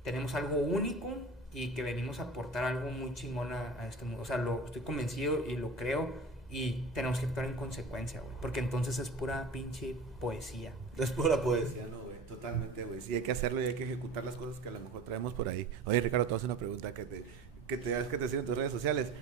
tenemos algo único y que venimos a aportar algo muy chingón a, a este mundo. O sea, lo, estoy convencido y lo creo y tenemos que actuar en consecuencia, güey. Porque entonces es pura pinche poesía. Es pura poesía, ¿no, güey? Totalmente, güey. Sí, hay que hacerlo y hay que ejecutar las cosas que a lo mejor traemos por ahí. Oye, Ricardo, te hacer una pregunta que te, que te, que te en tus redes sociales.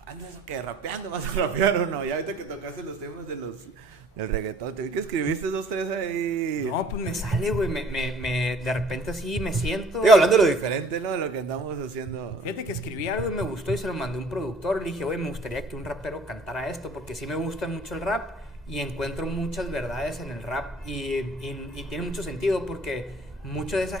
¿Andas que rapeando? ¿Vas a rapear o no? Ya ahorita que tocaste los temas de los el reggaetón, te vi que escribiste dos, tres ahí. No, pues me sale, güey. Me, me, me, de repente así me siento. Estoy hablando de lo diferente, ¿no? De lo que andamos haciendo. Fíjate que escribí algo y me gustó y se lo mandé a un productor. Le dije, güey, me gustaría que un rapero cantara esto porque sí me gusta mucho el rap y encuentro muchas verdades en el rap y, y, y tiene mucho sentido porque mucha de esa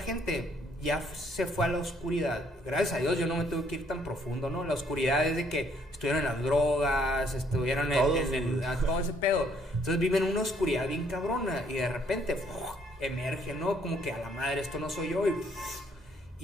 gente ya se fue a la oscuridad. Gracias a Dios yo no me tuve que ir tan profundo, ¿no? La oscuridad es de que estuvieron en las drogas, estuvieron en, todo ese pedo. Entonces viven una oscuridad bien cabrona y de repente emerge, ¿no? Como que a la madre, esto no soy yo. Y,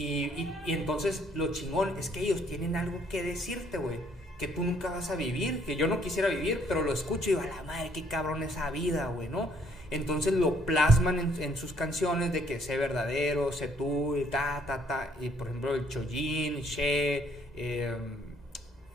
y, y, entonces lo chingón es que ellos tienen algo que decirte, güey. Que tú nunca vas a vivir, que yo no quisiera vivir, pero lo escucho y digo, a la madre, qué cabrón esa vida, güey, ¿no? Entonces lo plasman en, sus canciones de que sé verdadero, sé tú, ta, ta, ta. Y por ejemplo, el Chojin, She, em,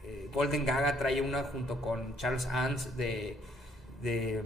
eh, Golden Gaga trae una junto con Charles Ans de, de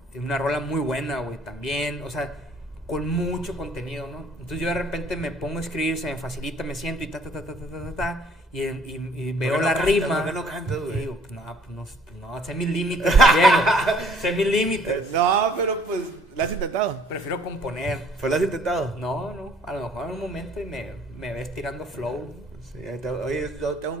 una rola muy buena, güey, también. O sea, con mucho contenido, ¿no? Entonces yo de repente me pongo a escribir, se me facilita, me siento y ta, ta, ta, ta, ta, ta, ta, y, y, y veo la rima. ¿Por qué no cantas, y güey? digo, pues no, pues no, pues no, sé mis límites sé mis límites. No, pero pues, ¿la has intentado? Prefiero componer. ¿Pues la has intentado? No, no, a lo mejor en un momento y me, me ves tirando flow. Sí, ahí te, oye, yo tengo un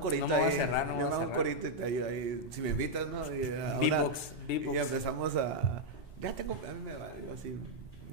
corito No me voy a ahí. cerrar, no voy a hago un cerrar. corito y te ayudo ahí. Si me invitas, ¿no? Y, una- Beatbox, Y beatbox. empezamos a... Ya tengo... A mí me va, yo así...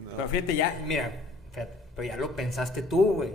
no. Pero fíjate, ya, mira, fíjate, pero ya lo pensaste tú, güey.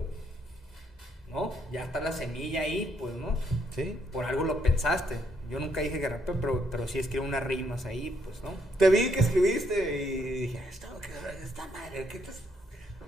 ¿No? Ya está la semilla ahí, pues, ¿no? ¿Sí? Por algo lo pensaste. Yo nunca dije que rapeo, pero, pero sí escribo unas rimas ahí, pues, ¿no? Te vi que escribiste y dije, esta, esta madre, ¿qué estás...?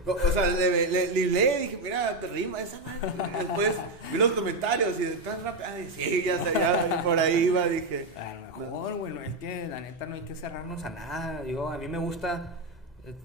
O sea, le, le, le dije, mira, te rima esa madre. Después vi los comentarios y estás rapeando. Y sí, ya sé, ya por ahí iba, dije. A lo mejor, güey, no, es que la neta no hay que cerrarnos a nada. Yo, a mí me gusta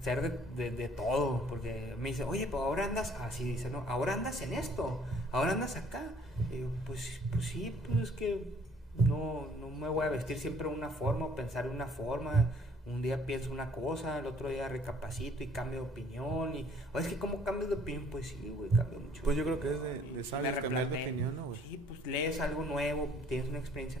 ser de, de, de todo, porque me dice, oye, pues ahora andas, así dice, ¿no? Ahora andas en esto, ahora andas acá. Y digo, pues, pues sí, pues es que no, no me voy a vestir siempre de una forma o pensar una forma. Un día pienso una cosa, el otro día recapacito y cambio de opinión. Y, o es que, ¿cómo cambias de opinión? Pues sí, güey, cambio mucho. Pues yo creo que es de, de sabios cambiar de opinión, ¿no, güey? Sí, pues lees algo nuevo, tienes una experiencia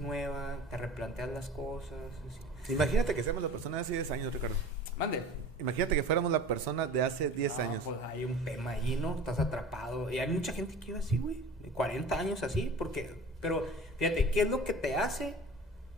nueva, te replanteas las cosas. así. Imagínate que seamos la persona de hace 10 años, Ricardo. Mande. Imagínate que fuéramos la persona de hace 10 No, años. Pues hay un tema ahí, ¿no? Estás atrapado. Y hay mucha gente que vive así, güey. De 40 años así, porque... Pero fíjate, ¿qué es lo que te hace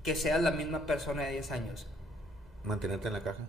que seas la misma persona de 10 años? Mantenerte en la caja.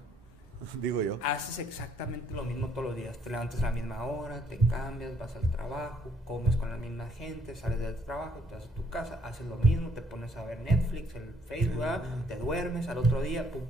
Digo yo. Haces exactamente lo mismo todos los días. Te levantas a la misma hora, te cambias, vas al trabajo, comes con la misma gente, sales del trabajo, te vas a tu casa, haces lo mismo, te pones a ver Netflix, el Facebook, Sí. ¿verdad? te duermes al otro día, pum.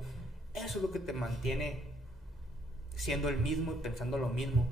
Eso es lo que te mantiene siendo el mismo y pensando lo mismo.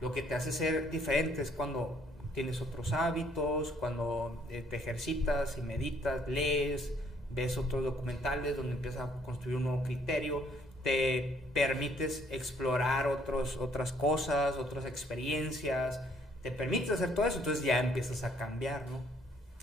Lo que te hace ser diferente es cuando tienes otros hábitos, cuando eh, te ejercitas y meditas, lees, ves otros documentales donde empiezas a construir un nuevo criterio, te permites explorar otros, otras cosas, otras experiencias, te permites hacer todo eso, entonces ya empiezas a cambiar, ¿no?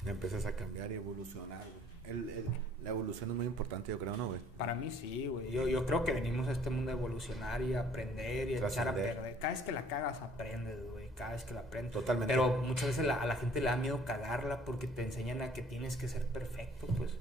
Empiezas a cambiar y evolucionar. El- el- la evolución es muy importante, yo creo, ¿no, güey? Para mí sí, güey. Yo, yo creo que venimos a este mundo a evolucionar y a aprender y a echar a perder. Cada vez que la cagas, aprendes, güey. Cada vez que la aprendes. Totalmente. Pero muchas veces la- a la gente le da miedo cagarla porque te enseñan a que tienes que ser perfecto, pues.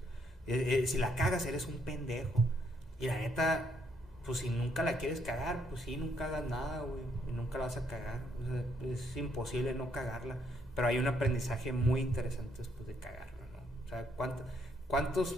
Eh, eh, si la cagas, eres un pendejo. Y la neta, pues si nunca la quieres cagar, pues sí, nunca hagas nada, güey. Y nunca la vas a cagar. O sea, es imposible no cagarla. Pero hay un aprendizaje muy interesante después de cagarla, ¿no? O sea, ¿cuánto- ¿cuántos,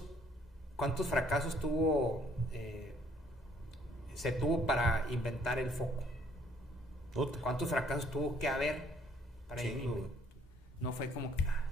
cuántos fracasos tuvo, eh, se tuvo para inventar el foco? ¿Cuántos fracasos tuvo que haber para inventar? güey. No fue como que... ah,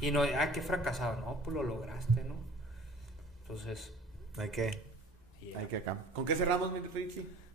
Y no, ah, qué fracasado. No, pues lo lograste, ¿no? Entonces, Hay que. Hay que acá. ¿Con qué cerramos, mi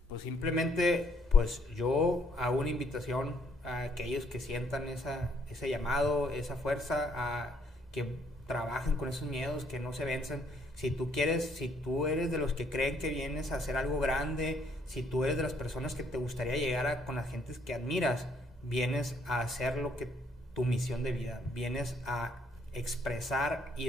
pues simplemente, pues yo hago una invitación a aquellos que sientan esa, ese llamado, esa fuerza, a que trabajen con esos miedos, que no se venzan. Si tú quieres, si tú eres de los que creen que vienes a hacer algo grande, si tú eres de las personas que te gustaría llegar a, con las gentes que admiras, vienes a hacer lo que tu misión de vida, vienes a expresar y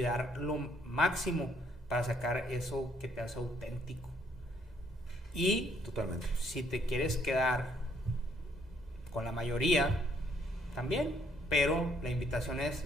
dar lo máximo para sacar eso que te hace auténtico. Y Totalmente. si te quieres quedar con la mayoría, también. Pero la invitación es,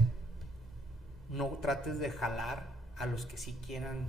no trates de jalar a los que sí quieran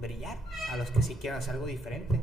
brillar, a los que sí quieran hacer algo diferente.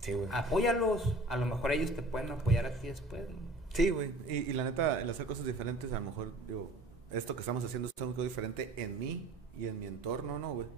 Sí, güey. Apóyalos, a lo mejor ellos te pueden apoyar a ti después. ¿no? Sí, güey. Y, y la neta, el hacer cosas diferentes, a lo mejor, digo, esto que estamos haciendo es algo diferente en mí y en mi entorno, ¿no, güey?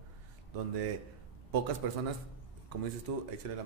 Donde pocas personas, como dices tú, la-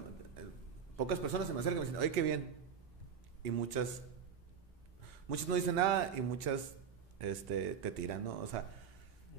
pocas personas se me acercan y me dicen, oye, qué bien. Y muchas, muchas no dicen nada y muchas este, te tiran, ¿no? O sea,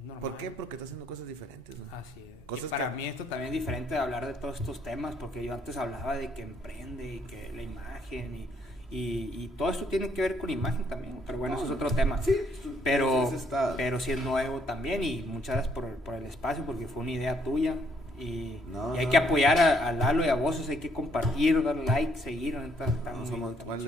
normal. ¿por qué? Porque estás haciendo cosas diferentes, ¿no? Así es. Cosas y para que- mí esto también es diferente de hablar de todos estos temas, porque yo antes hablaba de que emprende y que la imagen y, y, y todo esto tiene que ver con imagen también, pero bueno, eso es otro tema. Sí, Pero, eso está- pero sí es nuevo también y muchas gracias por, por el espacio, porque fue una idea tuya. Y, No, y hay no. que apoyar a, a Lalo y a vos, hay que compartir, dar like, seguir. está No, somos igual,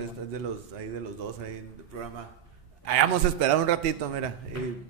es de los, ahí de los dos ahí en el programa. A esperar un ratito, mira. y-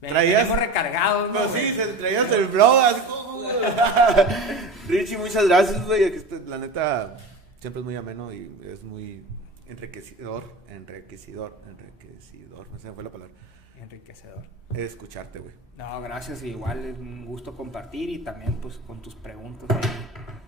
traías- venimos recargados, ¿no? Pues sí, se traías el blog así como, Richie, muchas gracias, güey. Está- La neta, siempre es muy ameno y es muy enriquecedor, enriquecedor, enriquecedor, no sé, fue la palabra. Enriquecedor. Escucharte, güey. No, gracias. Igual es un gusto compartir y también pues con tus preguntas ahí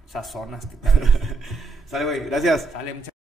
sazonas que tal. Sale, güey, gracias. Sale, muchas